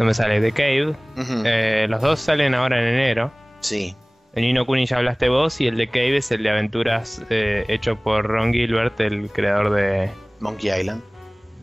No me sale, The Cave. Eh, los dos salen ahora en enero. Sí, El Nino Kuni ya hablaste vos y el The Cave es el de aventuras eh, hecho por Ron Gilbert, el creador de, Monkey Island.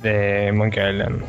de Monkey Island.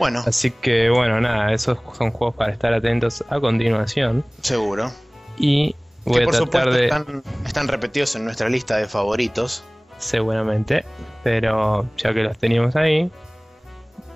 Bueno, Así que bueno, nada, esos son juegos para estar atentos a continuación. seguro. Y voy que a por tratar supuesto de... están, están repetidos en nuestra lista de favoritos. seguramente, pero ya que los teníamos ahí,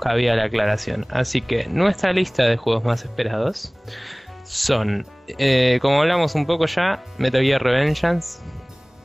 cabía la aclaración. Así que nuestra lista de juegos más esperados son, eh, como hablamos un poco ya, Metal Gear Revengeance,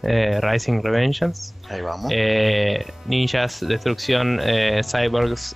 eh, Rising Revengeance. Ahí vamos. Eh, ninjas, destrucción, eh, cyborgs,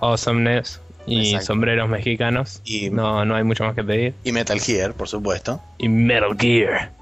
awesomeness y Exacto. sombreros mexicanos. Y- no, no hay mucho más que pedir. Y Metal Gear, por supuesto. Y Metal Gear.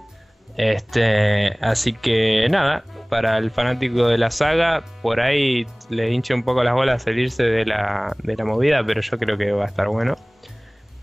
Este, así que nada, para el fanático de la saga, por ahí le hinche un poco las bolas salirse de la, de la movida, pero yo creo que va a estar bueno.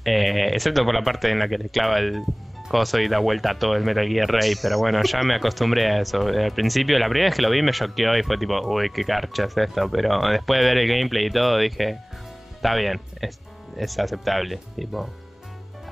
Eh, excepto por la parte en la que le clava el coso y da vuelta a todo el Metal Gear Rey, pero bueno, ya me acostumbré a eso. Al principio, la primera vez que lo vi me choqueó y fue tipo, uy, qué carcha es esto, pero después de ver el gameplay y todo dije, está bien, es, es aceptable, tipo,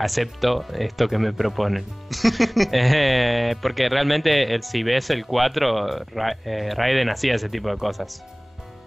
acepto esto que me proponen. Eh, porque realmente, el- si ves el 4, Ra- eh, Raiden hacía ese tipo de cosas.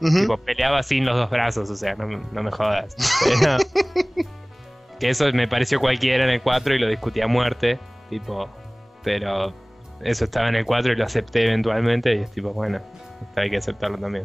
Tipo, peleaba sin los dos brazos, o sea, no, me- no me jodas. Pero- que eso me pareció cualquiera en el 4 y lo discutí a muerte, tipo, pero eso estaba en el 4 y lo acepté eventualmente y es tipo, bueno, hay que aceptarlo también.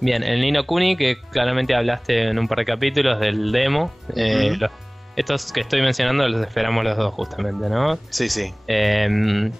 Bien, el Nino Kuni, que claramente hablaste en un par de capítulos del demo, eh, los- estos que estoy mencionando los esperamos los dos justamente, ¿no? Sí, sí. Eh,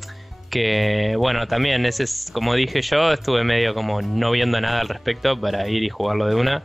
que bueno, también ese es, como dije yo, estuve medio como no viendo nada al respecto para ir y jugarlo de una.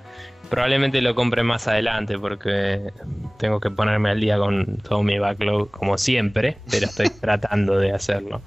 Probablemente lo compre más adelante porque tengo que ponerme al día con todo mi backlog como siempre, pero estoy tratando de hacerlo.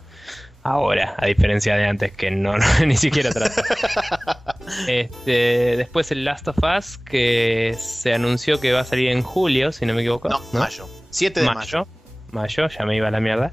Ahora, a diferencia de antes que no, ni siquiera traté. Este, después el Last of Us que se anunció que va a salir en julio, si no me equivoco. No, mayo. 7 de mayo. mayo, mayo, ya me iba a la mierda.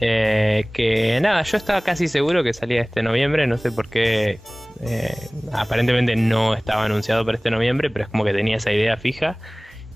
Eh, que nada, yo estaba casi seguro que salía este noviembre, no sé por qué. eh, aparentemente no estaba anunciado para este noviembre, pero es como que tenía esa idea fija.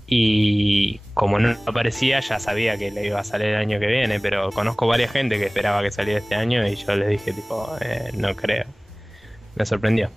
Y como no aparecía, ya sabía que le iba a salir el año que viene, pero conozco varias gente que esperaba que saliera este año y yo les dije, tipo, eh, no creo. Me sorprendió.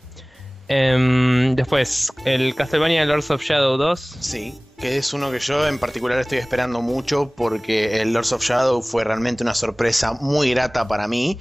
Em, después, el Castlevania Lords of Shadow 2. Sí, que es uno que yo en particular estoy esperando mucho porque el Lords of Shadow fue realmente una sorpresa muy grata para mí.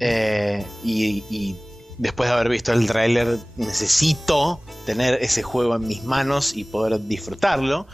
Eh, y, y después de haber visto el tráiler necesito tener ese juego en mis manos y poder disfrutarlo.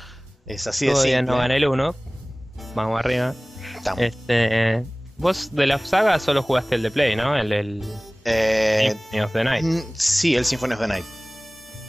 Es así de Todavía simple. no gané el 1. Vamos arriba. Estamos. Este, vos de la saga solo jugaste el de Play, ¿no? El del Eh, Symphony of the Night. mm, sí, el Symphony of the Night.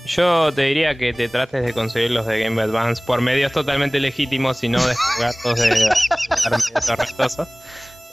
Yo te diría que te trates de conseguir los de Game Advance por medios totalmente legítimos y no descargados de medios torrentosos.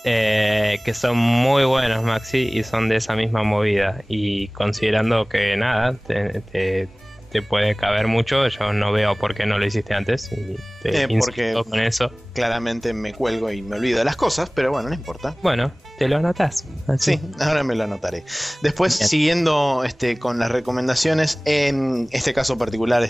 Eh, que son muy buenos, Maxi, y son de esa misma movida. Y considerando que nada, te, te- te puede caber mucho, yo no veo por qué no lo hiciste antes. Y te Eh, porque- con eso. Claramente me cuelgo y me olvido de las cosas, pero bueno, no importa. Bueno, te lo anotás. Así. Sí, ahora me lo anotaré. Después, Bien. siguiendo este, con las recomendaciones, en este caso particular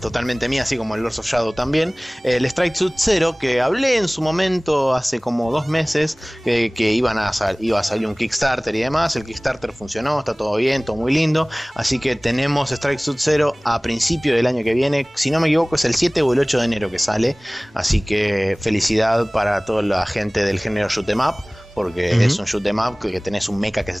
totalmente mía, así como el Lords of Shadow también, el Strike Suit Zero, que hablé en su momento hace como dos meses, que, que iban a iba a salir un Kickstarter y demás, el Kickstarter funcionó, está todo bien, todo muy lindo, así que tenemos Strike Suit Zero a principio del año que viene, si no me equivoco es el 7 o el 8 de enero que sale, así que felicidad para toda la gente del género Shoot 'em Up porque es un shoot 'em up que tenés un mecha que se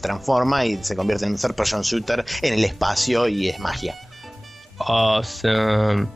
transforma y se convierte en un third person shooter en el espacio y es magia. Awesome.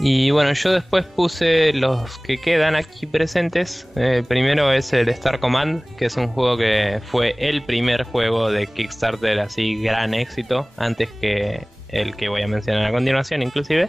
Y bueno, yo después puse los que quedan aquí presentes. Eh, primero es el Star Command, que es un juego que fue el primer juego de Kickstarter así gran éxito, antes que el que voy a mencionar a continuación inclusive,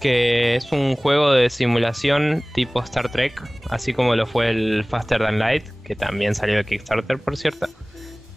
que es un juego de simulación tipo Star Trek, así como lo fue el Faster Than Light, que también salió de Kickstarter por cierto.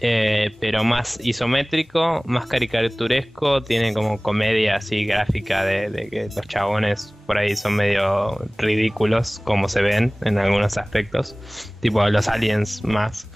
Eh, pero más isométrico, más caricaturesco, tiene como comedia así gráfica de, de que los chabones por ahí son medio ridículos como se ven en algunos aspectos. Tipo los aliens más,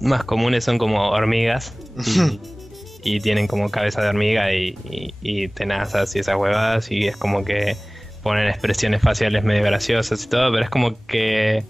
más comunes son como hormigas y, y tienen como cabeza de hormiga y, y, y tenazas y esas huevadas y es como que ponen expresiones faciales medio graciosas y todo, pero es como que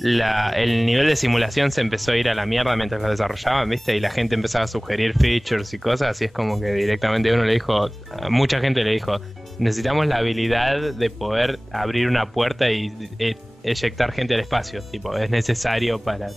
la, el nivel de simulación se empezó a ir a la mierda mientras lo desarrollaban, ¿viste? Y la gente empezaba a sugerir features y cosas, así es como que directamente uno le dijo, mucha gente le dijo, necesitamos la habilidad de poder abrir una puerta y e- eyectar gente al espacio, tipo, es necesario para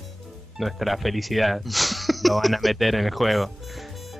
nuestra felicidad, lo van a meter en el juego.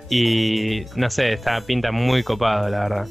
Y no sé, está pinta muy copado, la verdad.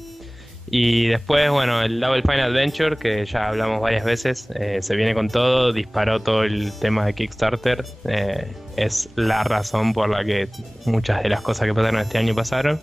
Y después, bueno, el Double Fine Adventure, que ya hablamos varias veces, eh, se viene con todo, disparó todo el tema de Kickstarter. Eh, es la razón por la que muchas de las cosas que pasaron este año pasaron.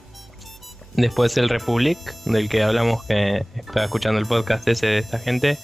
Después el Republic, del que hablamos, que estaba escuchando el podcast ese de esta gente.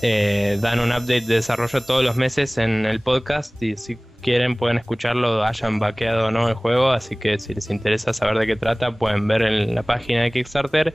Eh, dan un update de desarrollo todos los meses en el podcast y si quieren pueden escucharlo, hayan vaqueado o no el juego, así que si les interesa saber de qué trata pueden ver en la página de Kickstarter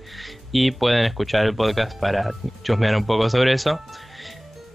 y pueden escuchar el podcast para chusmear un poco sobre eso.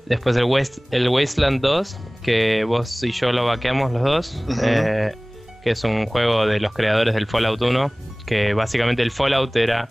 Después el, el Wasteland 2, que vos y yo lo vaqueamos los dos, eh, que es un juego de los creadores del Fallout 1, que básicamente el Fallout era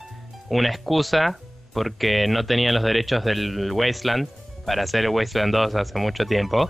una excusa porque no tenían los derechos del Wasteland para hacer el Wasteland 2 hace mucho tiempo.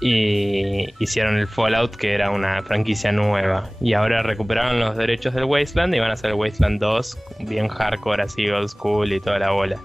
Y hicieron el Fallout, que era una franquicia nueva. Y ahora recuperaron los derechos del Wasteland y van a hacer el Wasteland 2, bien hardcore, así old school y toda la bola.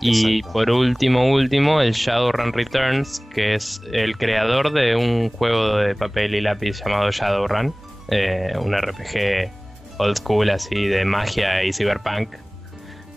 Y por último, último, el Shadowrun Returns, que es el creador de un juego de papel y lápiz llamado Shadowrun, eh, un RPG old school así de magia y cyberpunk,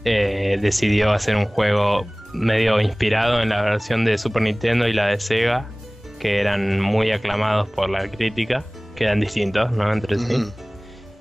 eh, decidió hacer un juego medio inspirado en la versión de Super Nintendo y la de Sega, que eran muy aclamados por la crítica, que eran distintos, ¿no? Entre sí.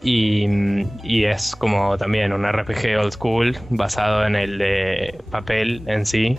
Y, es como también un RPG old school basado en el de papel en sí.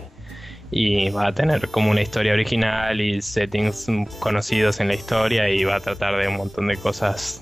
Y va a tener como una historia original y settings conocidos en la historia y va a tratar de un montón de cosas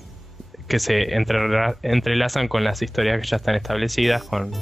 que se entrelazan con las historias que ya están establecidas, con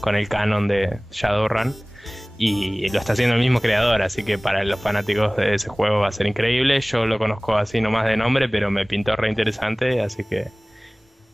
con el canon de Shadowrun. Y lo está haciendo el mismo creador, así que para los fanáticos de ese juego va a ser increíble. Yo lo conozco así nomás de nombre, pero me pintó re interesante, así que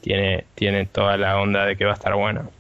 tiene, tiene toda la onda de que va a estar bueno.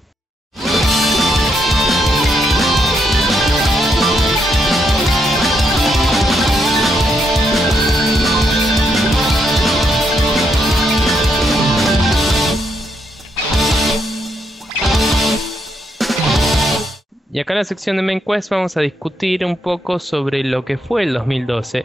Y acá en la sección de Main Quest vamos a discutir un poco sobre lo que fue el 2012.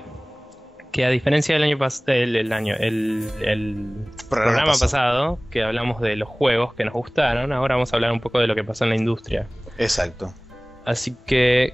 Que a diferencia del año pasado, el, año, el, programa, pasado. que hablamos de los juegos que nos gustaron, ahora vamos a hablar un poco de lo que pasó en la industria. Exacto. Así que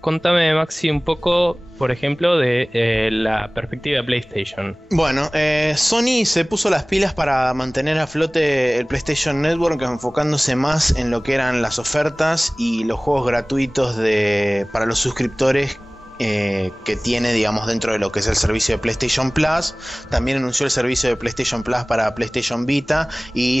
contame, Maxi, un poco, por ejemplo, de eh, la perspectiva de PlayStation. Bueno, eh, Sony se puso las pilas para mantener a flote el PlayStation Network, enfocándose más en lo que eran las ofertas y los juegos gratuitos de, para los suscriptores eh, que tiene, digamos, dentro de lo que es el servicio de PlayStation Plus. También anunció el servicio de PlayStation Plus para PlayStation Vita y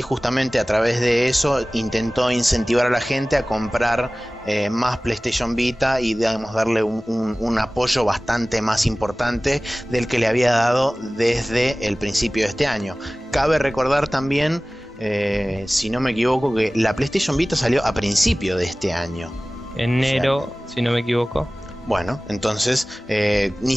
justamente a través de eso intentó incentivar a la gente a comprar eh, más PlayStation Vita y, digamos, darle un, apoyo bastante más importante del que le había dado desde el principio de este año. Cabe recordar también, eh, si no me equivoco, que la PlayStation Vita salió a principio de este año. Enero, si no me equivoco. Bueno, entonces eh, ni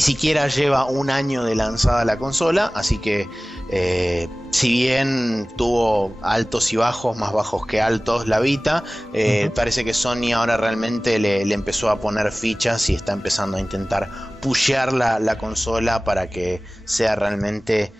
siquiera lleva un año de lanzada la consola, así que eh, si bien tuvo altos y bajos, más bajos que altos la Vita, eh, parece que Sony ahora realmente le, empezó a poner fichas y está empezando a intentar pushear la, consola para que sea realmente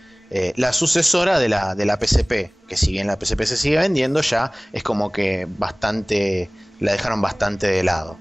la sucesora de la, de la PSP, que si bien la PSP se sigue vendiendo, ya es como que bastante, la dejaron bastante de lado.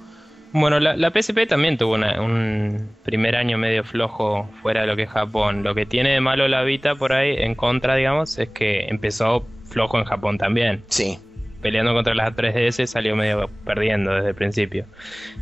Bueno, la, la, PSP también tuvo un primer año medio flojo fuera de lo que es Japón. Lo que tiene de malo la Vita por ahí, en contra, digamos, es que empezó flojo en Japón también. Sí. Peleando contra la 3DS salió medio perdiendo desde el principio.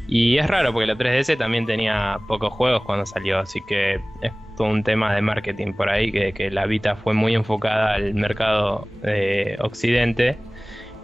Y es raro porque la 3DS también tenía pocos juegos cuando salió, así que es todo un tema de marketing por ahí, que, que la Vita fue muy enfocada al mercado de Occidente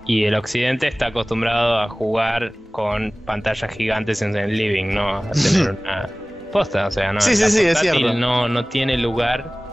y el occidente está acostumbrado a jugar con pantallas gigantes en el living, ¿no? A tener una posta, o sea, no, sí, sí, sí, es cierto. No, no tiene lugar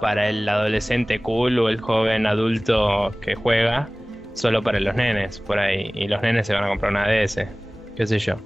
para el adolescente cool o el joven adulto que juega, solo para los nenes por ahí. Y los nenes se van a comprar una DS qué sé yo.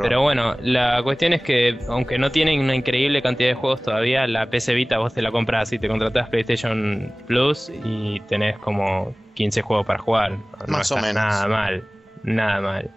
Pero bueno, la cuestión es que aunque no tienen una increíble cantidad de juegos todavía, la PC Vita vos te la compras y te contratás PlayStation Plus y tenés como 15 juegos para jugar. Más o menos. Nada mal, nada mal.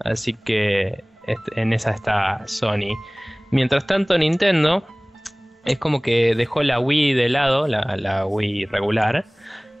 Así que en esa está Sony. Mientras tanto, Nintendo es como que dejó la Wii de lado, la, la Wii regular,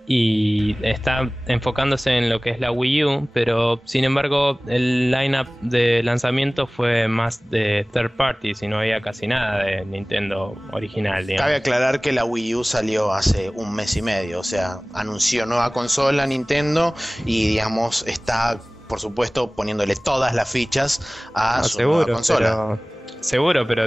y está enfocándose en lo que es la Wii U, pero sin embargo el lineup de lanzamiento fue más de third party, y no había casi nada de Nintendo original. Cabe aclarar que la Wii U salió hace un mes y medio, o sea, anunció nueva consola Nintendo y digamos está por supuesto poniéndole todas las fichas a ah, su nueva consola. Seguro, pero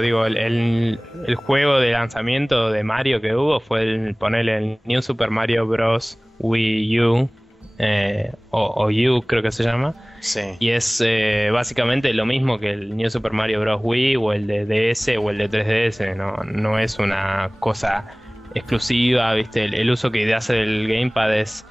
digo, el, juego de lanzamiento de Mario que hubo fue el ponerle el New Super Mario Bros. Wii U, eh, o, U creo que se llama. Sí. Y es eh, básicamente lo mismo que el New Super Mario Bros. Wii o el de DS o el de 3DS, no, no es una cosa exclusiva, ¿viste? El, uso que hace del Gamepad es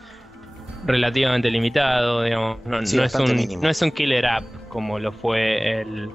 relativamente limitado, digamos, no, es un, no es un killer app como lo fue el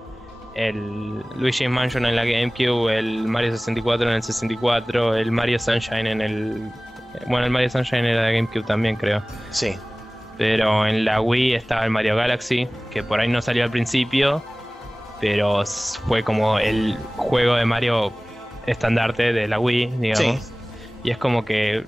el Luigi's Mansion en la GameCube, el Mario 64 en el 64, el Mario Sunshine en el... Bueno, el Mario Sunshine era de GameCube también, creo. Sí. Pero en la Wii estaba el Mario Galaxy, que por ahí no salió al principio, pero fue como el juego de Mario estandarte de la Wii, digamos. Y es como que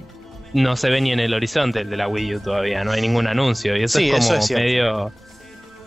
no se ve ni en el horizonte el de la Wii U todavía, no hay ningún anuncio. Y eso es como medio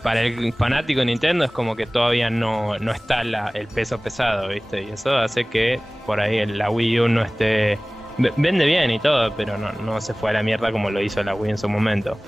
para el fanático de Nintendo es como que todavía no, no está el peso pesado, ¿viste? Y eso hace que por ahí la Wii U no esté... Vende bien y todo, pero no, no se fue a la mierda como lo hizo la Wii en su momento.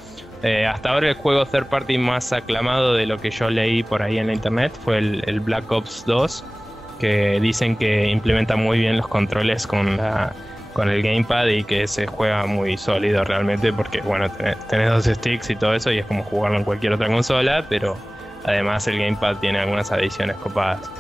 Eh, hasta ahora el juego third party más aclamado de lo que yo leí por ahí en la internet fue el, el Black Ops 2, que dicen que implementa muy bien los controles con la con el gamepad y que se juega muy sólido realmente porque bueno tenés, dos sticks y todo eso y es como jugarlo en cualquier otra consola pero además el gamepad tiene algunas adiciones copadas.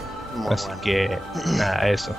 Así que nada eso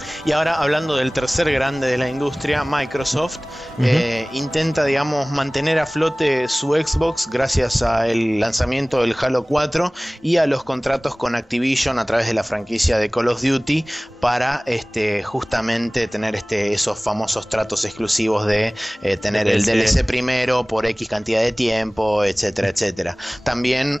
y ahora hablando del tercer grande de la industria, Microsoft, eh, intenta, digamos, mantener a flote su Xbox gracias al lanzamiento del Halo 4 y a los contratos con Activision a través de la franquicia de Call of Duty para este, justamente tener este, esos famosos tratos exclusivos de eh, tener el DLC primero por X cantidad de tiempo, etcétera, etcétera. También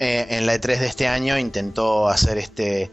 eh, en la E3 de este año intentó hacer este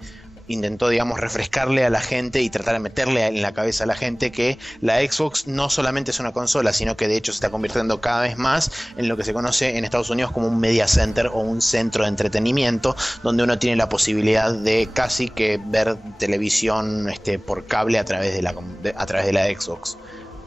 intentó, digamos, refrescarle a la gente y tratar de meterle en la cabeza a la gente que la Xbox no solamente es una consola, sino que de hecho se está convirtiendo cada vez más en lo que se conoce en Estados Unidos como un media center o un centro de entretenimiento, donde uno tiene la posibilidad de casi que ver televisión este, por cable a través de la, a través de la Xbox.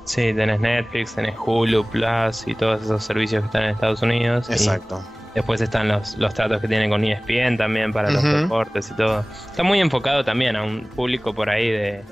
Sí, tenés Netflix, tenés Hulu Plus y todos esos servicios que están en Estados Unidos. Exacto. Después están los, los tratos que tienen con ESPN también para los deportes y todo. Está muy enfocado también a un público por ahí de,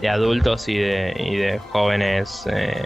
de adultos y de, y de jóvenes eh,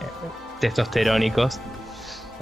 testosterónicos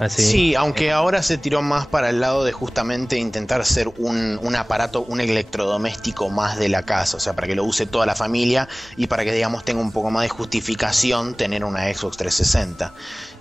Sí, aunque ahora se tiró más para el lado de justamente intentar ser un, un, aparato, un electrodoméstico más de la casa, o sea, para que lo use toda la familia y para que, digamos, tenga un poco más de justificación tener una Xbox 360.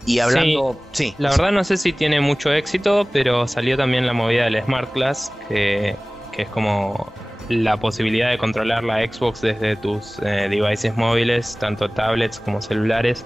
Y hablando... Sí, la verdad no sé si tiene mucho éxito, pero salió también la movida del Smart Class, que, es como la posibilidad de controlar la Xbox desde tus eh, devices móviles, tanto tablets como celulares.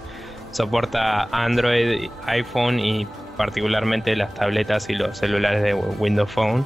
Soporta Android, iPhone y particularmente las tabletas y los celulares de Windows Phone.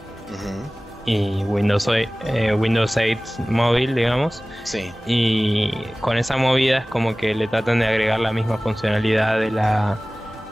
Y Windows, eh, Windows 8 móvil, digamos. Sí. Y con esa movida es como que le tratan de agregar la misma funcionalidad de la...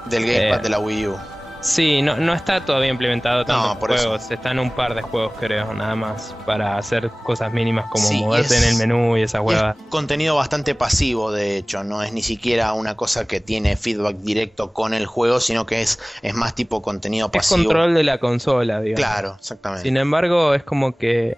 Del gamepad eh, de la Wii U. Sí, no, no está todavía implementado tantos juegos. Están un par de juegos, creo, nada más. Para hacer cosas mínimas como moverte en el menú y esa hueva. contenido bastante pasivo, de hecho. No es ni siquiera una cosa que tiene feedback directo con el juego, sino que es, es más tipo contenido pasivo. Es control de la consola, digamos. Claro, exactamente. Sin embargo, es como que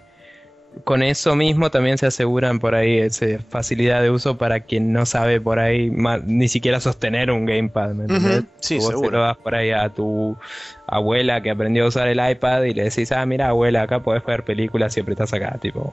con eso mismo también se aseguran por ahí esa facilidad de uso para quien no sabe por ahí ni siquiera sostener un gamepad, ¿me entiendes? Sí, vos seguro. Se lo das por ahí a tu abuela que aprendió a usar el iPad y le decís, ah, mira abuela, acá podés ver películas y apretás acá, tipo,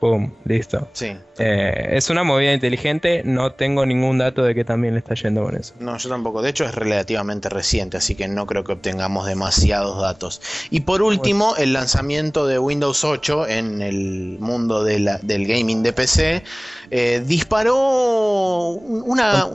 Pum, listo. Sí. Eh, es una movida inteligente, no tengo ningún dato de que también le está yendo con eso. No, yo tampoco. De hecho, es relativamente reciente, así que no creo que obtengamos demasiados datos. Y por último, el lanzamiento de Windows 8 en el mundo del gaming de PC eh, disparó una,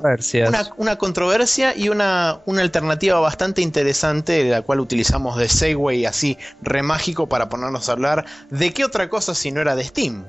una, controversia y una, una alternativa bastante interesante, la cual utilizamos de Segway así remágico para ponernos a hablar de qué otra cosa si no era de Steam.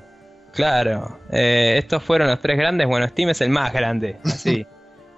Claro, eh, estos fueron los tres grandes. Bueno, Steam es el más grande, así.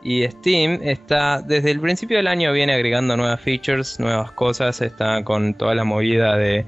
Y Steam está, desde el principio del año viene agregando nuevas features, nuevas cosas, está con toda la movida de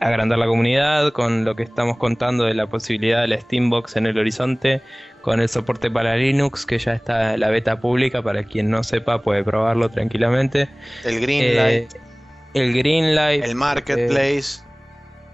agrandar la comunidad, con lo que estamos contando de la posibilidad de la Steambox en el horizonte, con el soporte para Linux, que ya está en la beta pública, para quien no sepa puede probarlo tranquilamente. El Greenlight. Eh, el Greenlight. El Marketplace. Eh,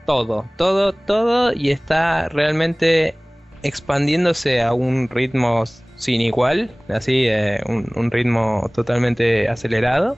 todo, todo, todo, y está realmente expandiéndose a un ritmo sin igual, así, eh, un, ritmo totalmente acelerado.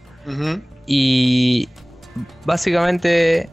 Y básicamente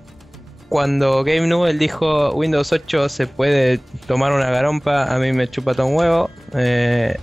cuando Game Newell dijo Windows 8 se puede tomar una garompa, a mí me chupa todo un huevo. Eh,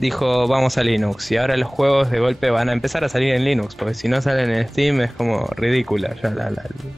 dijo vamos a Linux y ahora los juegos de golpe van a empezar a salir en Linux porque si no salen en Steam es como ridícula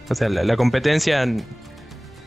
o sea la, competencia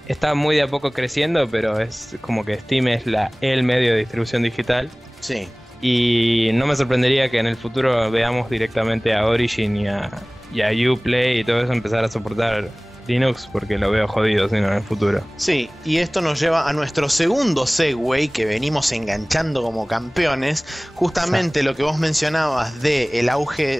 está muy de a poco creciendo pero es como que Steam es la el medio de distribución digital. Sí. Y no me sorprendería que en el futuro veamos directamente a Origin y a, y a Uplay y todo eso empezar a soportar Linux porque lo veo jodido sino en el futuro. Sí, y esto nos lleva a nuestro segundo segue que venimos enganchando como campeones, justamente lo que vos mencionabas de el auge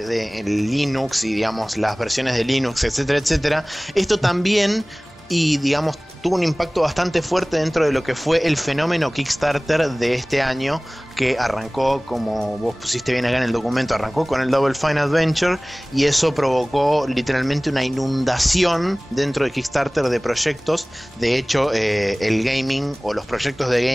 de Linux y digamos las versiones de Linux, etcétera, etcétera. Esto también y digamos tuvo un impacto bastante fuerte dentro de lo que fue el fenómeno Kickstarter de este año, que arrancó, como vos pusiste bien acá en el documento, arrancó con el Double Fine Adventure y eso provocó literalmente una inundación dentro de Kickstarter de proyectos. De hecho, eh, el gaming o los proyectos de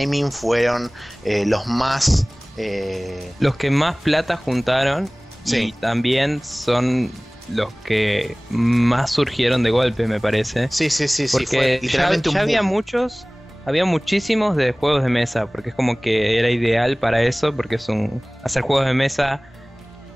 gaming fueron eh, los más... Eh, los que más plata juntaron y también son los que más surgieron de golpe, me parece. Sí, sí, sí, porque ya, había muchos, había muchísimos de juegos de mesa, porque es como que era ideal para eso, porque es un hacer juegos de mesa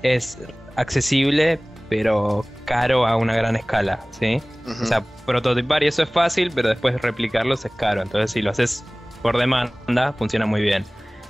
es accesible, pero caro a una gran escala, ¿sí? O sea, prototipar y eso es fácil, pero después replicarlos es caro. Entonces, si lo haces por demanda, funciona muy bien.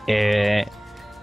Eh,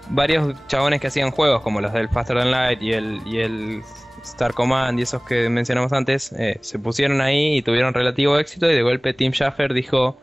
varios chabones que hacían juegos como los del Faster Than Light y el, y el Star Command y esos que mencionamos antes, eh, se pusieron ahí y tuvieron relativo éxito y de golpe Tim Schafer dijo,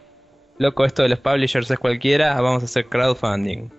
loco, esto de los publishers es cualquiera, vamos a hacer crowdfunding.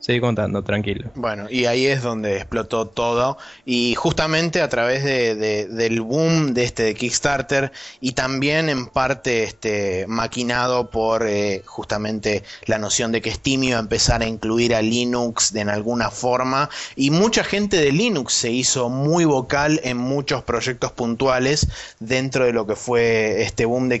Seguí contando, tranquilo. Bueno, y ahí es donde explotó todo. Y justamente a través de, del boom de este de Kickstarter y también en parte este, maquinado por eh, justamente la noción de que Steam iba a empezar a incluir a Linux de en alguna forma. Y mucha gente de Linux se hizo muy vocal en muchos proyectos puntuales dentro de lo que fue este boom de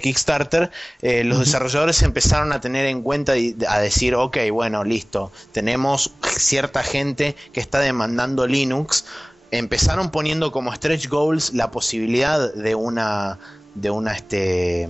Kickstarter. Eh, los desarrolladores empezaron a tener en cuenta y a decir, ok, bueno, listo, tenemos cierta gente que está demandando Linux, empezaron poniendo como stretch goals la posibilidad de una de una este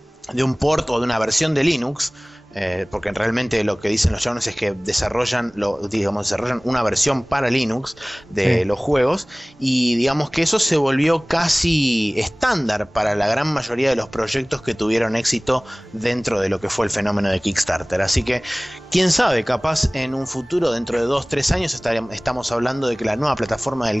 de un port o de una versión de Linux eh, porque realmente lo que dicen los chavales es que desarrollan, lo, digamos, desarrollan una versión para Linux de los juegos y digamos que eso se volvió casi estándar para la gran mayoría de los proyectos que tuvieron éxito dentro de lo que fue el fenómeno de Kickstarter. Así que, quién sabe, capaz en un futuro, dentro de dos, tres años, estamos hablando de que la nueva plataforma del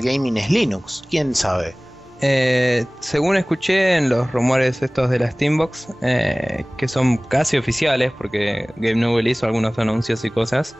gaming es Linux. ¿Quién sabe? Eh, según escuché en los rumores estos de la Steambox, eh, que son casi oficiales, porque Game Newell hizo algunos anuncios y cosas,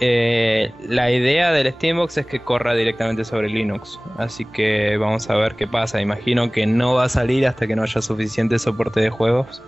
eh, la idea del Steambox es que corra directamente sobre Linux. Así que vamos a ver qué pasa. Imagino que no va a salir hasta que no haya suficiente soporte de juegos.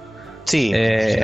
Sí.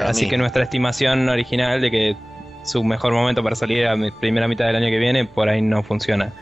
así que nuestra estimación original de que su mejor momento para salir a primera mitad del año que viene, por ahí no funciona.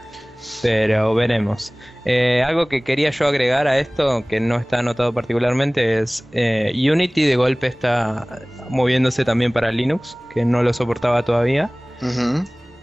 Pero veremos. Eh, algo que quería yo agregar a esto, que no está anotado particularmente, es eh, Unity de golpe está moviéndose también para Linux, que no lo soportaba todavía.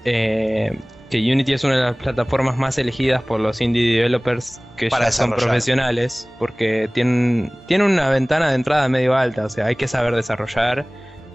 Eh, que Unity es una de las plataformas más elegidas por los indie developers que ya son profesionales, porque tienen, una ventana de entrada medio alta, o sea, hay que saber desarrollar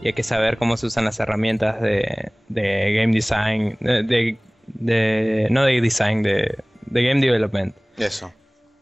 y hay que saber cómo se usan las herramientas de, game design, de de no de design, de, game development. Eso.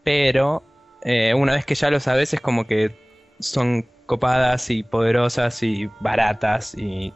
Pero eh, una vez que ya lo sabes es como que son copadas y poderosas y baratas y,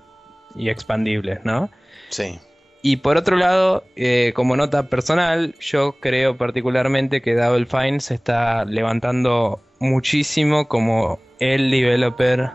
expandibles, ¿no? Sí. Y por otro lado, eh, como nota personal, yo creo particularmente que Double Fine se está levantando muchísimo como el developer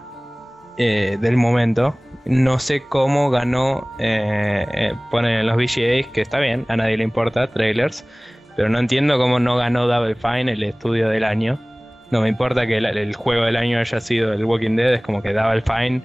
eh, del momento. no sé cómo ganó, eh, eh, ponen en los VGAs, que está bien, a nadie le importa, trailers, pero no entiendo cómo no ganó Double Fine el estudio del año. No me importa que el, juego del año haya sido el Walking Dead, es como que Double Fine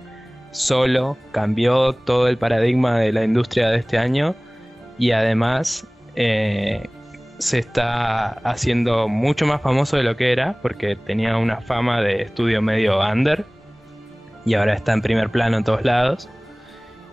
solo cambió todo el paradigma de la industria de este año y además eh, se está haciendo mucho más famoso de lo que era porque tenía una fama de estudio medio under y ahora está en primer plano en todos lados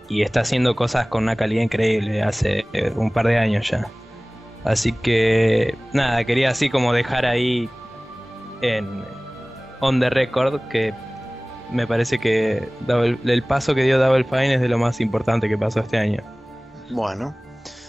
y está haciendo cosas con una calidad increíble hace eh, un par de años ya. Así que nada, quería así como dejar ahí en on the record que me parece que el paso que dio Double Fine es de lo más importante que pasó este año. Bueno.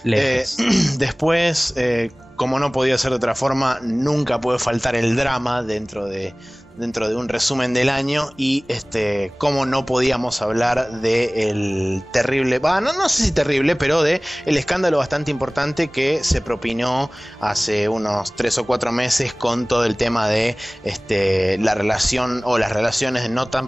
Eh, después, eh, como no podía ser de otra forma, nunca puede faltar el drama dentro de dentro de un resumen del año y este cómo no podíamos hablar de el terrible, no, no sé si terrible, pero de el escándalo bastante importante que se propinó hace unos tres o cuatro meses con todo el tema de este la relación o las relaciones no tan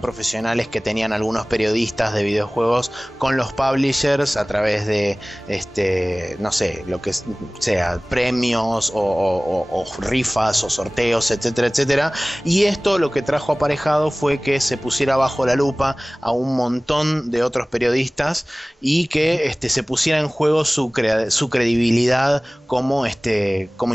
profesionales que tenían algunos periodistas de videojuegos con los publishers a través de este no sé lo que sea premios o, o rifas o sorteos etcétera etcétera. Y esto lo que trajo aparejado fue que se pusiera bajo la lupa a un montón de otros periodistas y que este, se pusiera en juego su, su credibilidad como, este, como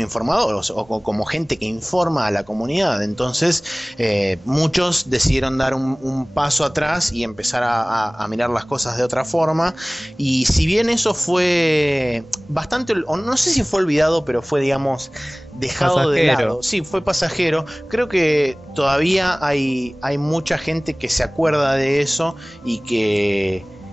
informadores o como gente que informa a la comunidad. Entonces, eh, muchos decidieron dar un, paso atrás y empezar a, mirar las cosas de otra forma. Y si bien eso fue bastante, no sé si fue olvidado, pero fue, digamos, dejado de lado. Sí, fue pasajero. Creo que todavía hay, hay mucha gente que se acuerda de eso y que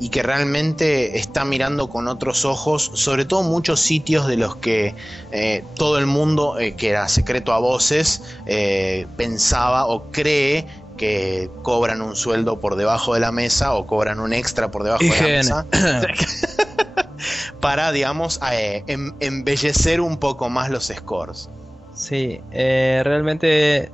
y que realmente está mirando con otros ojos, sobre todo muchos sitios de los que eh, todo el mundo, eh, que era secreto a voces, eh, pensaba o cree que cobran un sueldo por debajo de la mesa o cobran un extra por debajo de la mesa. para, digamos, em, embellecer un poco más los scores. Sí, realmente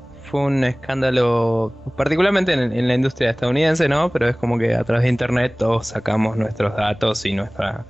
fue un escándalo, particularmente en, la industria estadounidense, ¿no? Pero es como que a través de internet todos sacamos nuestros datos y, nuestra,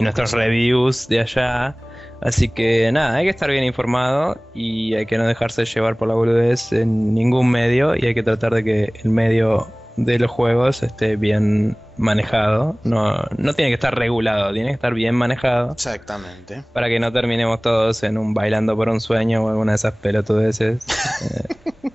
nuestros reviews de allá. Así que nada, hay que estar bien informado y hay que no dejarse llevar por la boludez en ningún medio y hay que tratar de que el medio de los juegos esté bien manejado. No, no tiene que estar regulado, tiene que estar bien manejado. Exactamente. Para que no terminemos todos en un bailando por un sueño o alguna de esas pelotudeces eh,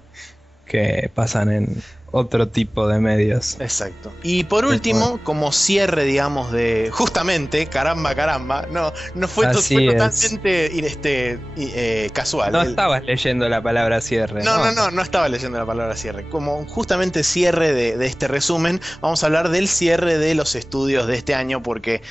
que pasan en, otro tipo de medios. Exacto. Y por último, como cierre, digamos, de justamente, caramba, caramba, no, no fue, totalmente este, eh, casual. No estabas leyendo la palabra cierre. No, no, no, no, estaba leyendo la palabra cierre. Como justamente cierre de, de este resumen, vamos a hablar del cierre de los estudios de este año, porque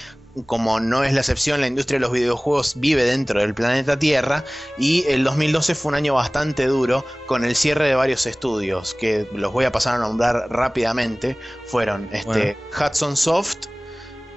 como no es la excepción, la industria de los videojuegos vive dentro del planeta Tierra y el 2012 fue un año bastante duro con el cierre de varios estudios que los voy a pasar a nombrar rápidamente. Fueron este, Hudson Soft,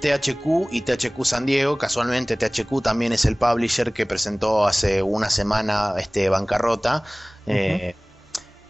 THQ y THQ San Diego. Casualmente THQ también es el publisher que presentó hace una semana este, bancarrota.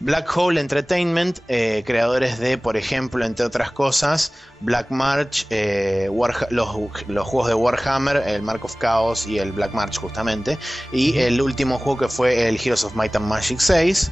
Black Hole Entertainment, eh, creadores de, por ejemplo, entre otras cosas, Black March, eh, los, juegos de Warhammer, el Mark of Chaos y el Black March justamente, y el último juego que fue el Heroes of Might and Magic 6.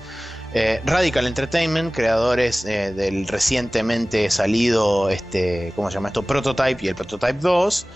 Eh, Radical Entertainment, creadores del recientemente salido, este, ¿cómo se llama esto? Prototype y el Prototype 2.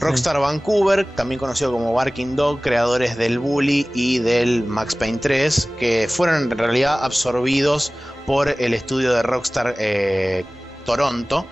Rockstar Vancouver, también conocido como Barking Dog, creadores del Bully y del Max Payne 3, que fueron en realidad absorbidos por el estudio de Rockstar eh, Toronto.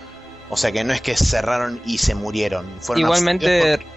O sea que no es que cerraron y se murieron. Fueron Igualmente,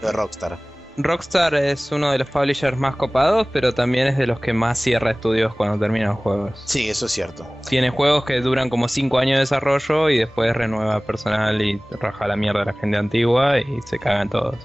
de Rockstar. Rockstar es uno de los publishers más copados, pero también es de los que más cierra estudios cuando terminan juegos. Sí, eso es cierto. Tiene juegos que duran como 5 años de desarrollo y después renueva personal y raja la mierda a la gente antigua y se cagan todos.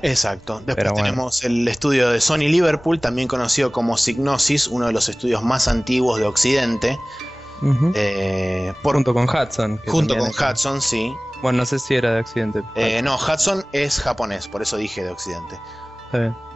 Exacto. Después tenemos el estudio de Sony Liverpool, también conocido como Signosis, uno de los estudios más antiguos de Occidente. Eh, junto con Hudson. Junto con Hudson, sí. Bueno, no sé si era de Occidente. Eh, no, Hudson es japonés, por eso dije de Occidente.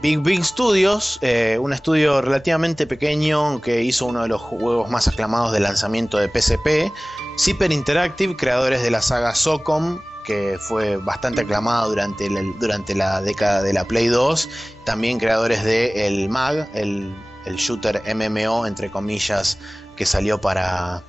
Big Big Studios, eh, un estudio relativamente pequeño que hizo uno de los juegos más aclamados de lanzamiento de PSP. Zipper Interactive, creadores de la saga SOCOM, que fue bastante aclamada durante la, durante la década de la Play 2. También creadores de el MAG, el, el shooter MMO, entre comillas, que salió para,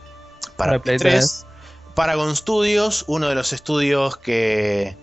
para, Play 3. Paragon Studios, uno de los estudios que,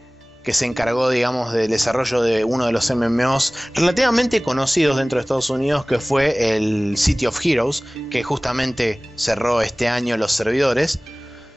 que se encargó, digamos, del desarrollo de uno de los MMOs relativamente conocidos dentro de Estados Unidos, que fue el City of Heroes, que justamente cerró este año los servidores.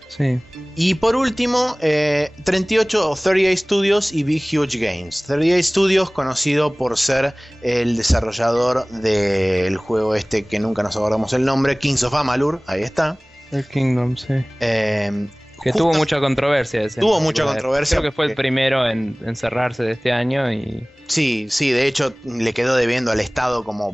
Sí. Y por último, 38 o 38 Studios y Big Huge Games. 38 Studios, conocido por ser el desarrollador del juego este que nunca nos acordamos el nombre, Kings of Amalur, ahí está. El Kingdom, sí. Eh, que tuvo mucha controversia. Ese tuvo mucha controversia. Creo que fue el primero en, cerrarse de este año y... Sí, sí, de hecho le quedó debiendo al Estado como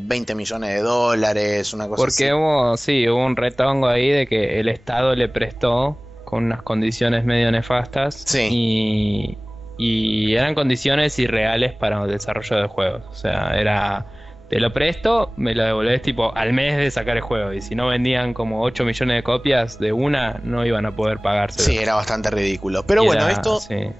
20 millones de dólares, una cosa Porque hubo, sí, hubo un retongo ahí de que el Estado le prestó con unas condiciones medio nefastas sí. y, y eran condiciones irreales para el desarrollo de juegos. O sea, era te lo presto, me lo devolvés tipo al mes de sacar el juego. Y si no vendían como 8 millones de copias de una, no iban a poder pagarse. Sí, era bastante ridículo. Pero bueno, esto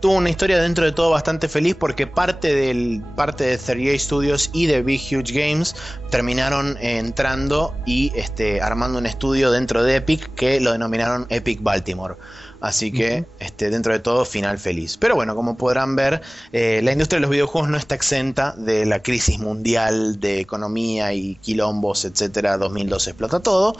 tuvo una historia dentro de todo bastante feliz porque parte del parte de 38 Studios y de Big Huge Games terminaron entrando y este, armando un estudio dentro de Epic que lo denominaron Epic Baltimore. Así que, este, dentro de todo, final feliz. Pero bueno, como podrán ver, eh, la industria de los videojuegos no está exenta de la crisis mundial de economía y quilombos, etcétera. 2012 explota todo.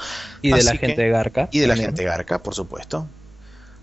Y de la gente de Garca. Y de la gente de Garca, por supuesto.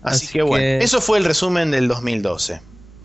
Así, que, bueno, eso fue el resumen del 2012.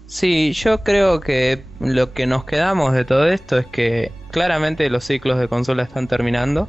Sí, yo creo que lo que nos quedamos de todo esto es que claramente los ciclos de consola están terminando.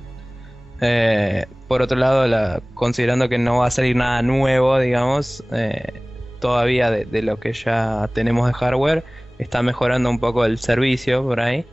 Eh, por otro lado, considerando que no va a salir nada nuevo, digamos, eh, todavía de, lo que ya tenemos de hardware, está mejorando un poco el servicio por ahí.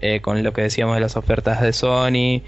Eh, con lo que decíamos de las ofertas de Sony.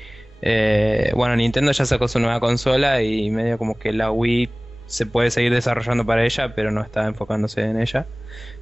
bueno, Nintendo ya sacó su nueva consola y medio como que la Wii se puede seguir desarrollando para ella, pero no está enfocándose en ella.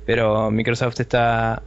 Pero Microsoft está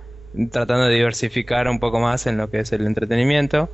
tratando de diversificar un poco más en lo que es el entretenimiento.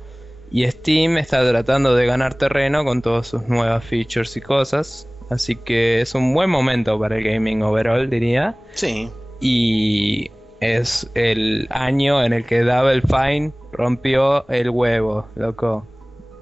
Y Steam está tratando de ganar terreno con todas sus nuevas features y cosas. Así que es un buen momento para el gaming overall, diría. Sí. Y es el año en el que Double Fine rompió el huevo, loco.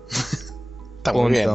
Está muy bien.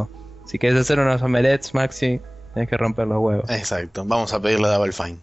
Si quieres hacer unos omelets, Maxi, tienes que romper los huevos. Exacto. Vamos a pedirle a Double Fine.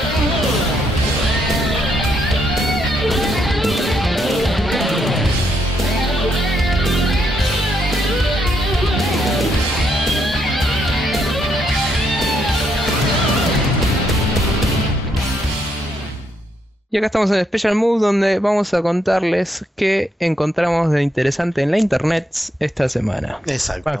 Y acá estamos en Special Move donde vamos a contarles qué encontramos de interesante en la internet esta semana. Exacto.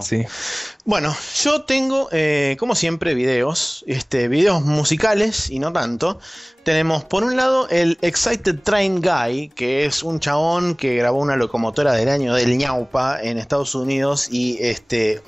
Bueno, yo tengo, eh, como siempre, videos, este, videos musicales y no tanto. Tenemos por un lado el Excited Train Guy, que es un chabón que grabó una locomotora del año del ñaupa en Estados Unidos y este,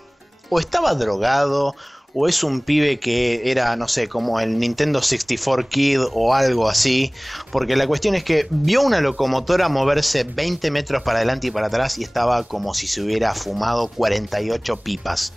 o estaba drogado o es un pibe que era, no sé, como el Nintendo 64 Kid o algo así, porque la cuestión es que vio una locomotora moverse 20 metros para adelante y para atrás y estaba como si se hubiera fumado 48 pipas,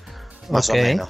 más o menos.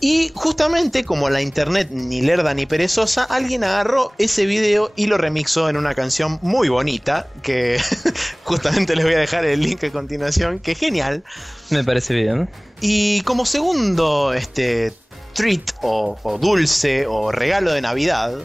Y justamente como la internet ni lerda ni perezosa, alguien agarró ese video y lo remixó en una canción muy bonita, que justamente les voy a dejar el link a continuación, que genial. Me parece bien. Y como segundo este, treat o, dulce o regalo de Navidad,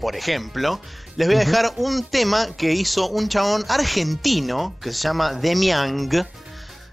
por ejemplo, les voy a dejar un tema que hizo un chabón argentino que se llama Demiang.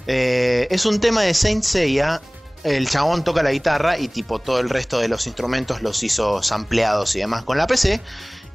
Eh, es un tema de Saint Seiya el chabón toca la guitarra y tipo todo el resto de los instrumentos los hizo sampleados y demás con la PC.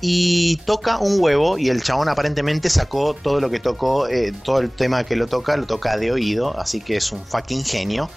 Y toca un huevo y el chabón aparentemente sacó todo lo que tocó, eh, todo el tema que lo toca, lo toca de oído, así que es un fucking genio.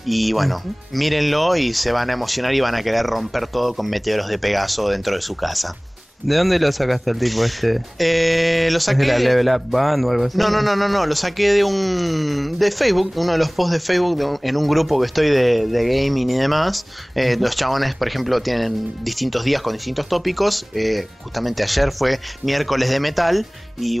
Y bueno, mírenlo y se van a emocionar y van a querer romper todo con meteoros de Pegaso dentro de su casa. ¿De dónde lo sacaste el tipo este? Eh, lo saqué. ¿Es de la Level Up Band o algo así? No, no, no, no, no. Lo saqué de un. de Facebook, uno de los posts de Facebook, en un grupo que estoy de, gaming y demás. Eh, los chabones, por ejemplo, tienen distintos días con distintos tópicos. Eh, justamente ayer fue miércoles de metal. Y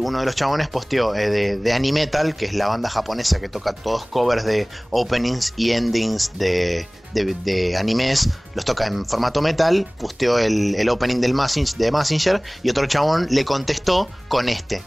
uno de los chabones posteó de, de Animetal, que es la banda japonesa que toca todos covers de openings y endings de, de, animes, los toca en formato metal, posteó el, opening del de Messenger y otro chabón le contestó con este.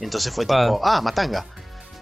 Entonces fue tipo, ah, Matanga.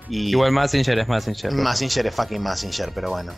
Y Igual Messenger es Messenger. Messenger es fucking Messenger, pero bueno.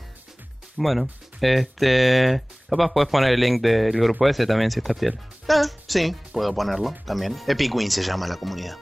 Bueno, este. Capaz puedes poner el link del grupo ese también si está piel. Ah, sí, puedo ponerlo también. Epic Win se llama la comunidad.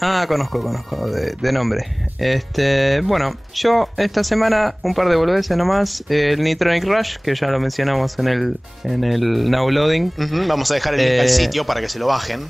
Ah, conozco, conozco, de, nombre. Este, bueno, yo esta semana un par de boludeces nomás. El Nitronic Rush, que ya lo mencionamos en el, en el Now Loading. Vamos a dejar el link al eh, sitio para que se lo bajen.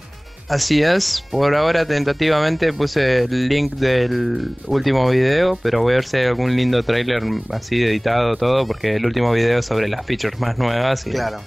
Así es, por ahora tentativamente puse el link del último video, pero voy a ver si hay algún lindo trailer así editado todo, porque el último video es sobre las features más nuevas y claro.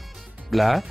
bla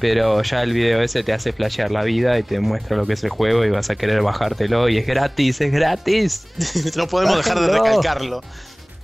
pero ya el video ese te hace flashear la vida y te muestra lo que es el juego y vas a querer bajártelo y es gratis, es gratis. no podemos dejar de recalcarlo.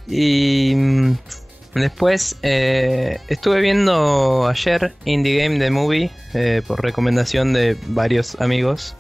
Y mm, después eh, estuve viendo ayer Indie Game The Movie eh, por recomendación de varios amigos.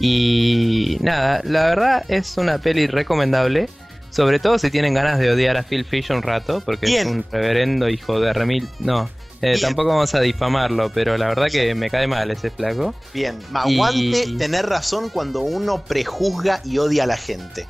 Y nada, la verdad es una peli recomendable. Sobre todo si tienen ganas de odiar a Phil Fish un rato, porque es un reverendo hijo de remil. No, eh, tampoco vamos a difamarlo, pero la verdad que me cae mal ese flaco. Bien, aguante tener razón cuando uno prejuzga y odia a la gente.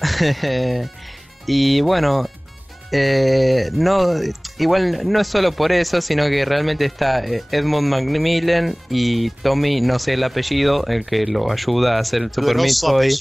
y bueno, eh, no, igual no es solo por eso, sino que realmente está eh, Edmund Macmillan y Tommy, no sé el apellido, el que lo ayuda a hacer el Super Meat Boy.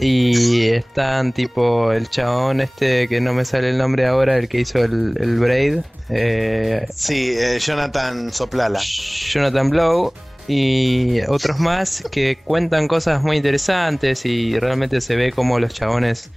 Y están tipo el chabón este que no me sale el nombre ahora, el que hizo el, el Braid. Eh, sí, eh, Jonathan Soplala. Jonathan Blow y otros más que cuentan cosas muy interesantes y realmente se ve como los chabones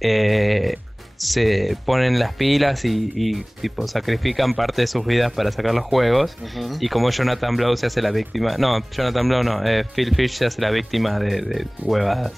eh, se ponen las pilas y, tipo sacrifican parte de sus vidas para sacar los juegos y como Jonathan Blow se hace la víctima no Jonathan Blow no Phil Fish se hace la víctima de, de huevadas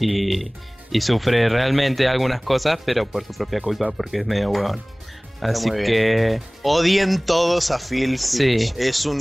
y, sufre realmente algunas cosas, pero por su propia culpa porque es medio huevón. Así que. Odien todos a Phil. Sí. Es un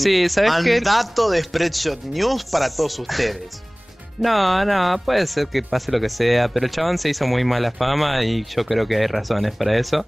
mandato de Spreadshot News para todos ustedes. No, no, puede ser que pase lo que sea, pero el chabón se hizo muy mala fama y yo creo que hay razones para eso.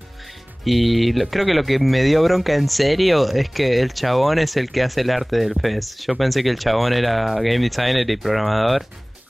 Y creo que lo que me dio bronca en serio es que el chabón es el que hace el arte del FES. Yo pensé que el chabón era game designer y programador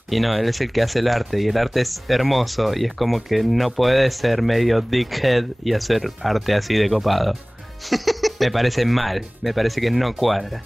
y no, él es el que hace el arte y el arte es hermoso y es como que no puede ser medio dickhead y hacer arte así de copado. me parece mal, me parece que no cuadra.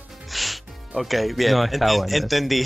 Ok, bien. No está bueno. Entendí.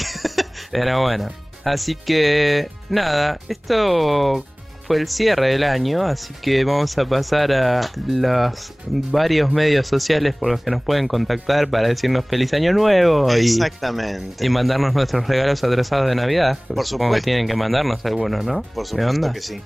Pero bueno. Así que nada, esto fue el cierre del año, así que vamos a pasar a los varios medios sociales por los que nos pueden contactar para decirnos feliz año nuevo y, Exactamente. y mandarnos nuestros regalos atrasados de Navidad. Por supuesto. que tienen que mandarnos algunos, ¿no? Por supuesto que sí.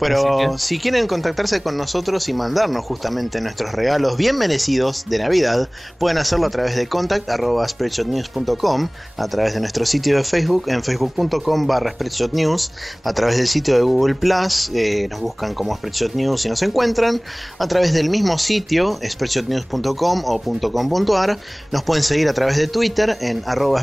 Pero si quieren contactarse con nosotros y mandarnos justamente nuestros regalos bien merecidos de Navidad, pueden hacerlo a través de contact.spreadshotnews.com, a través de nuestro sitio de Facebook en facebook.com barra spreadshotnews, a través del sitio de Google Plus, eh, nos buscan como Spreadshot News y nos encuentran, a través del mismo sitio, spreadshotnews.com o .com.ar, nos pueden seguir a través de Twitter en arroba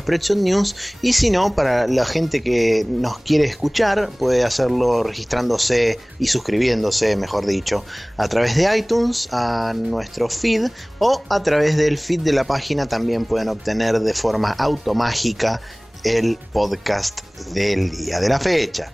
spreadshotnews y si no, para la gente que nos quiere escuchar, puede hacerlo registrándose y suscribiéndose, mejor dicho, a través de iTunes, a nuestro feed o a través del feed de la página también pueden obtener de forma automágica el podcast del día de la fecha.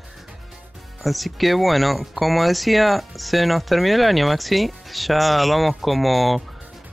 Así que bueno, como decía, se nos terminó el año, Maxi. Ya vamos como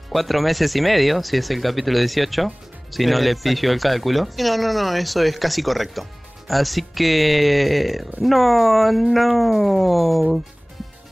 cuatro meses y medio, si es el capítulo 18, si no le pillo el cálculo. no, no, no, eso es casi correcto. Así que no, no,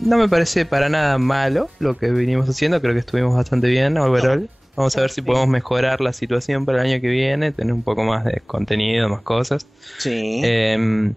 no me parece para nada malo lo que vinimos haciendo. Creo que estuvimos bastante bien overall. Vamos a ver si podemos mejorar la situación para el año que viene, tener un poco más de contenido, más cosas. Sí. Em,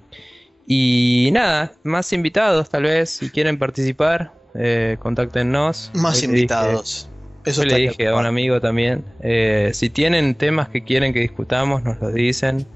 y nada, más invitados tal vez, si quieren participar, eh, contáctenos. Más invitados. Yo le dije a un amigo también, eh, si tienen temas que quieren que discutamos, nos los dicen.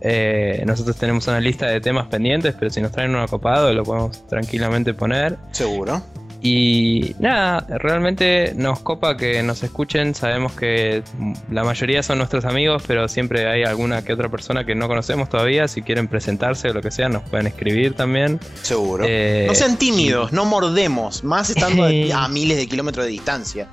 Eh, nosotros tenemos una lista de temas pendientes, pero si nos traen uno copado lo podemos tranquilamente poner. Seguro. Y nada, realmente nos copa que nos escuchen. Sabemos que la mayoría son nuestros amigos, pero siempre hay alguna que otra persona que no conocemos todavía. Si quieren presentarse o lo que sea, nos pueden escribir también. Seguro. Eh, no sean tímidos, no mordemos, más estando a miles de kilómetros de distancia,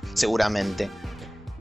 seguramente.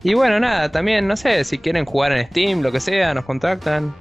Y bueno, nada, también, no sé, si quieren jugar en Steam, lo que sea, nos contactan,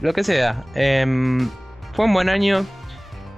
lo que sea. Em, fue un buen año,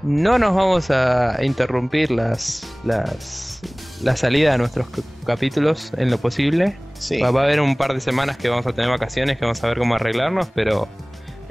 no nos vamos a interrumpir las, las, la salida de nuestros capítulos en lo posible. Va, a haber un par de semanas que vamos a tener vacaciones, que vamos a ver cómo arreglarnos, pero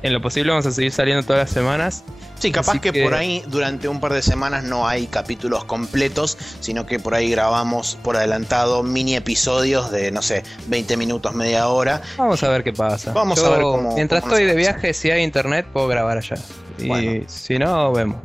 en lo posible vamos a seguir saliendo todas las semanas. Sí, capaz que, por ahí durante un par de semanas no hay capítulos completos, sino que por ahí grabamos por adelantado mini episodios de, no sé, 20 minutos, media hora. Vamos a ver qué pasa. Vamos a ver cómo. Mientras estoy de viaje, si hay internet, puedo grabar allá. Y si no, vemos.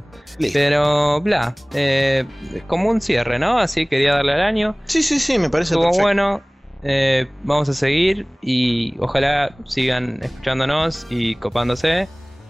Pero, bla, eh, como un cierre, ¿no? Así quería darle al año. Sí, sí, sí, me parece Estuvo bueno. Eh, vamos a seguir y ojalá sigan escuchándonos y copándose.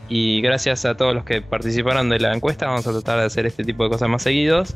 Y gracias a todos los que participaron de la encuesta, vamos a tratar de hacer este tipo de cosas más seguidos.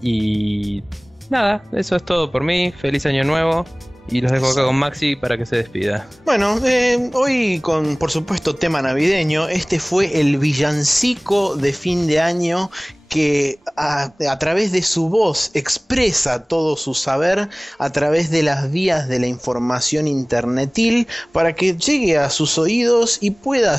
Y nada, eso es todo por mí. Feliz año nuevo. Y los dejo acá con Maxi para que se despida. Bueno, eh, hoy con por supuesto tema navideño, este fue el villancico de fin de año que a, través de su voz expresa todo su saber a través de las vías de la información internetil para que llegue a sus oídos y pueda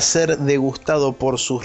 ser degustado por sus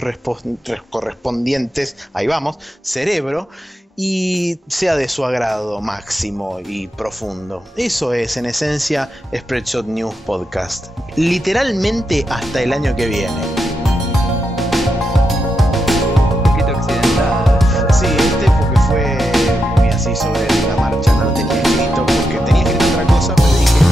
correspondientes, ahí vamos, cerebro y sea de su agrado máximo y profundo. Eso es en esencia Spreadshot News Podcast. Literalmente hasta el año que viene.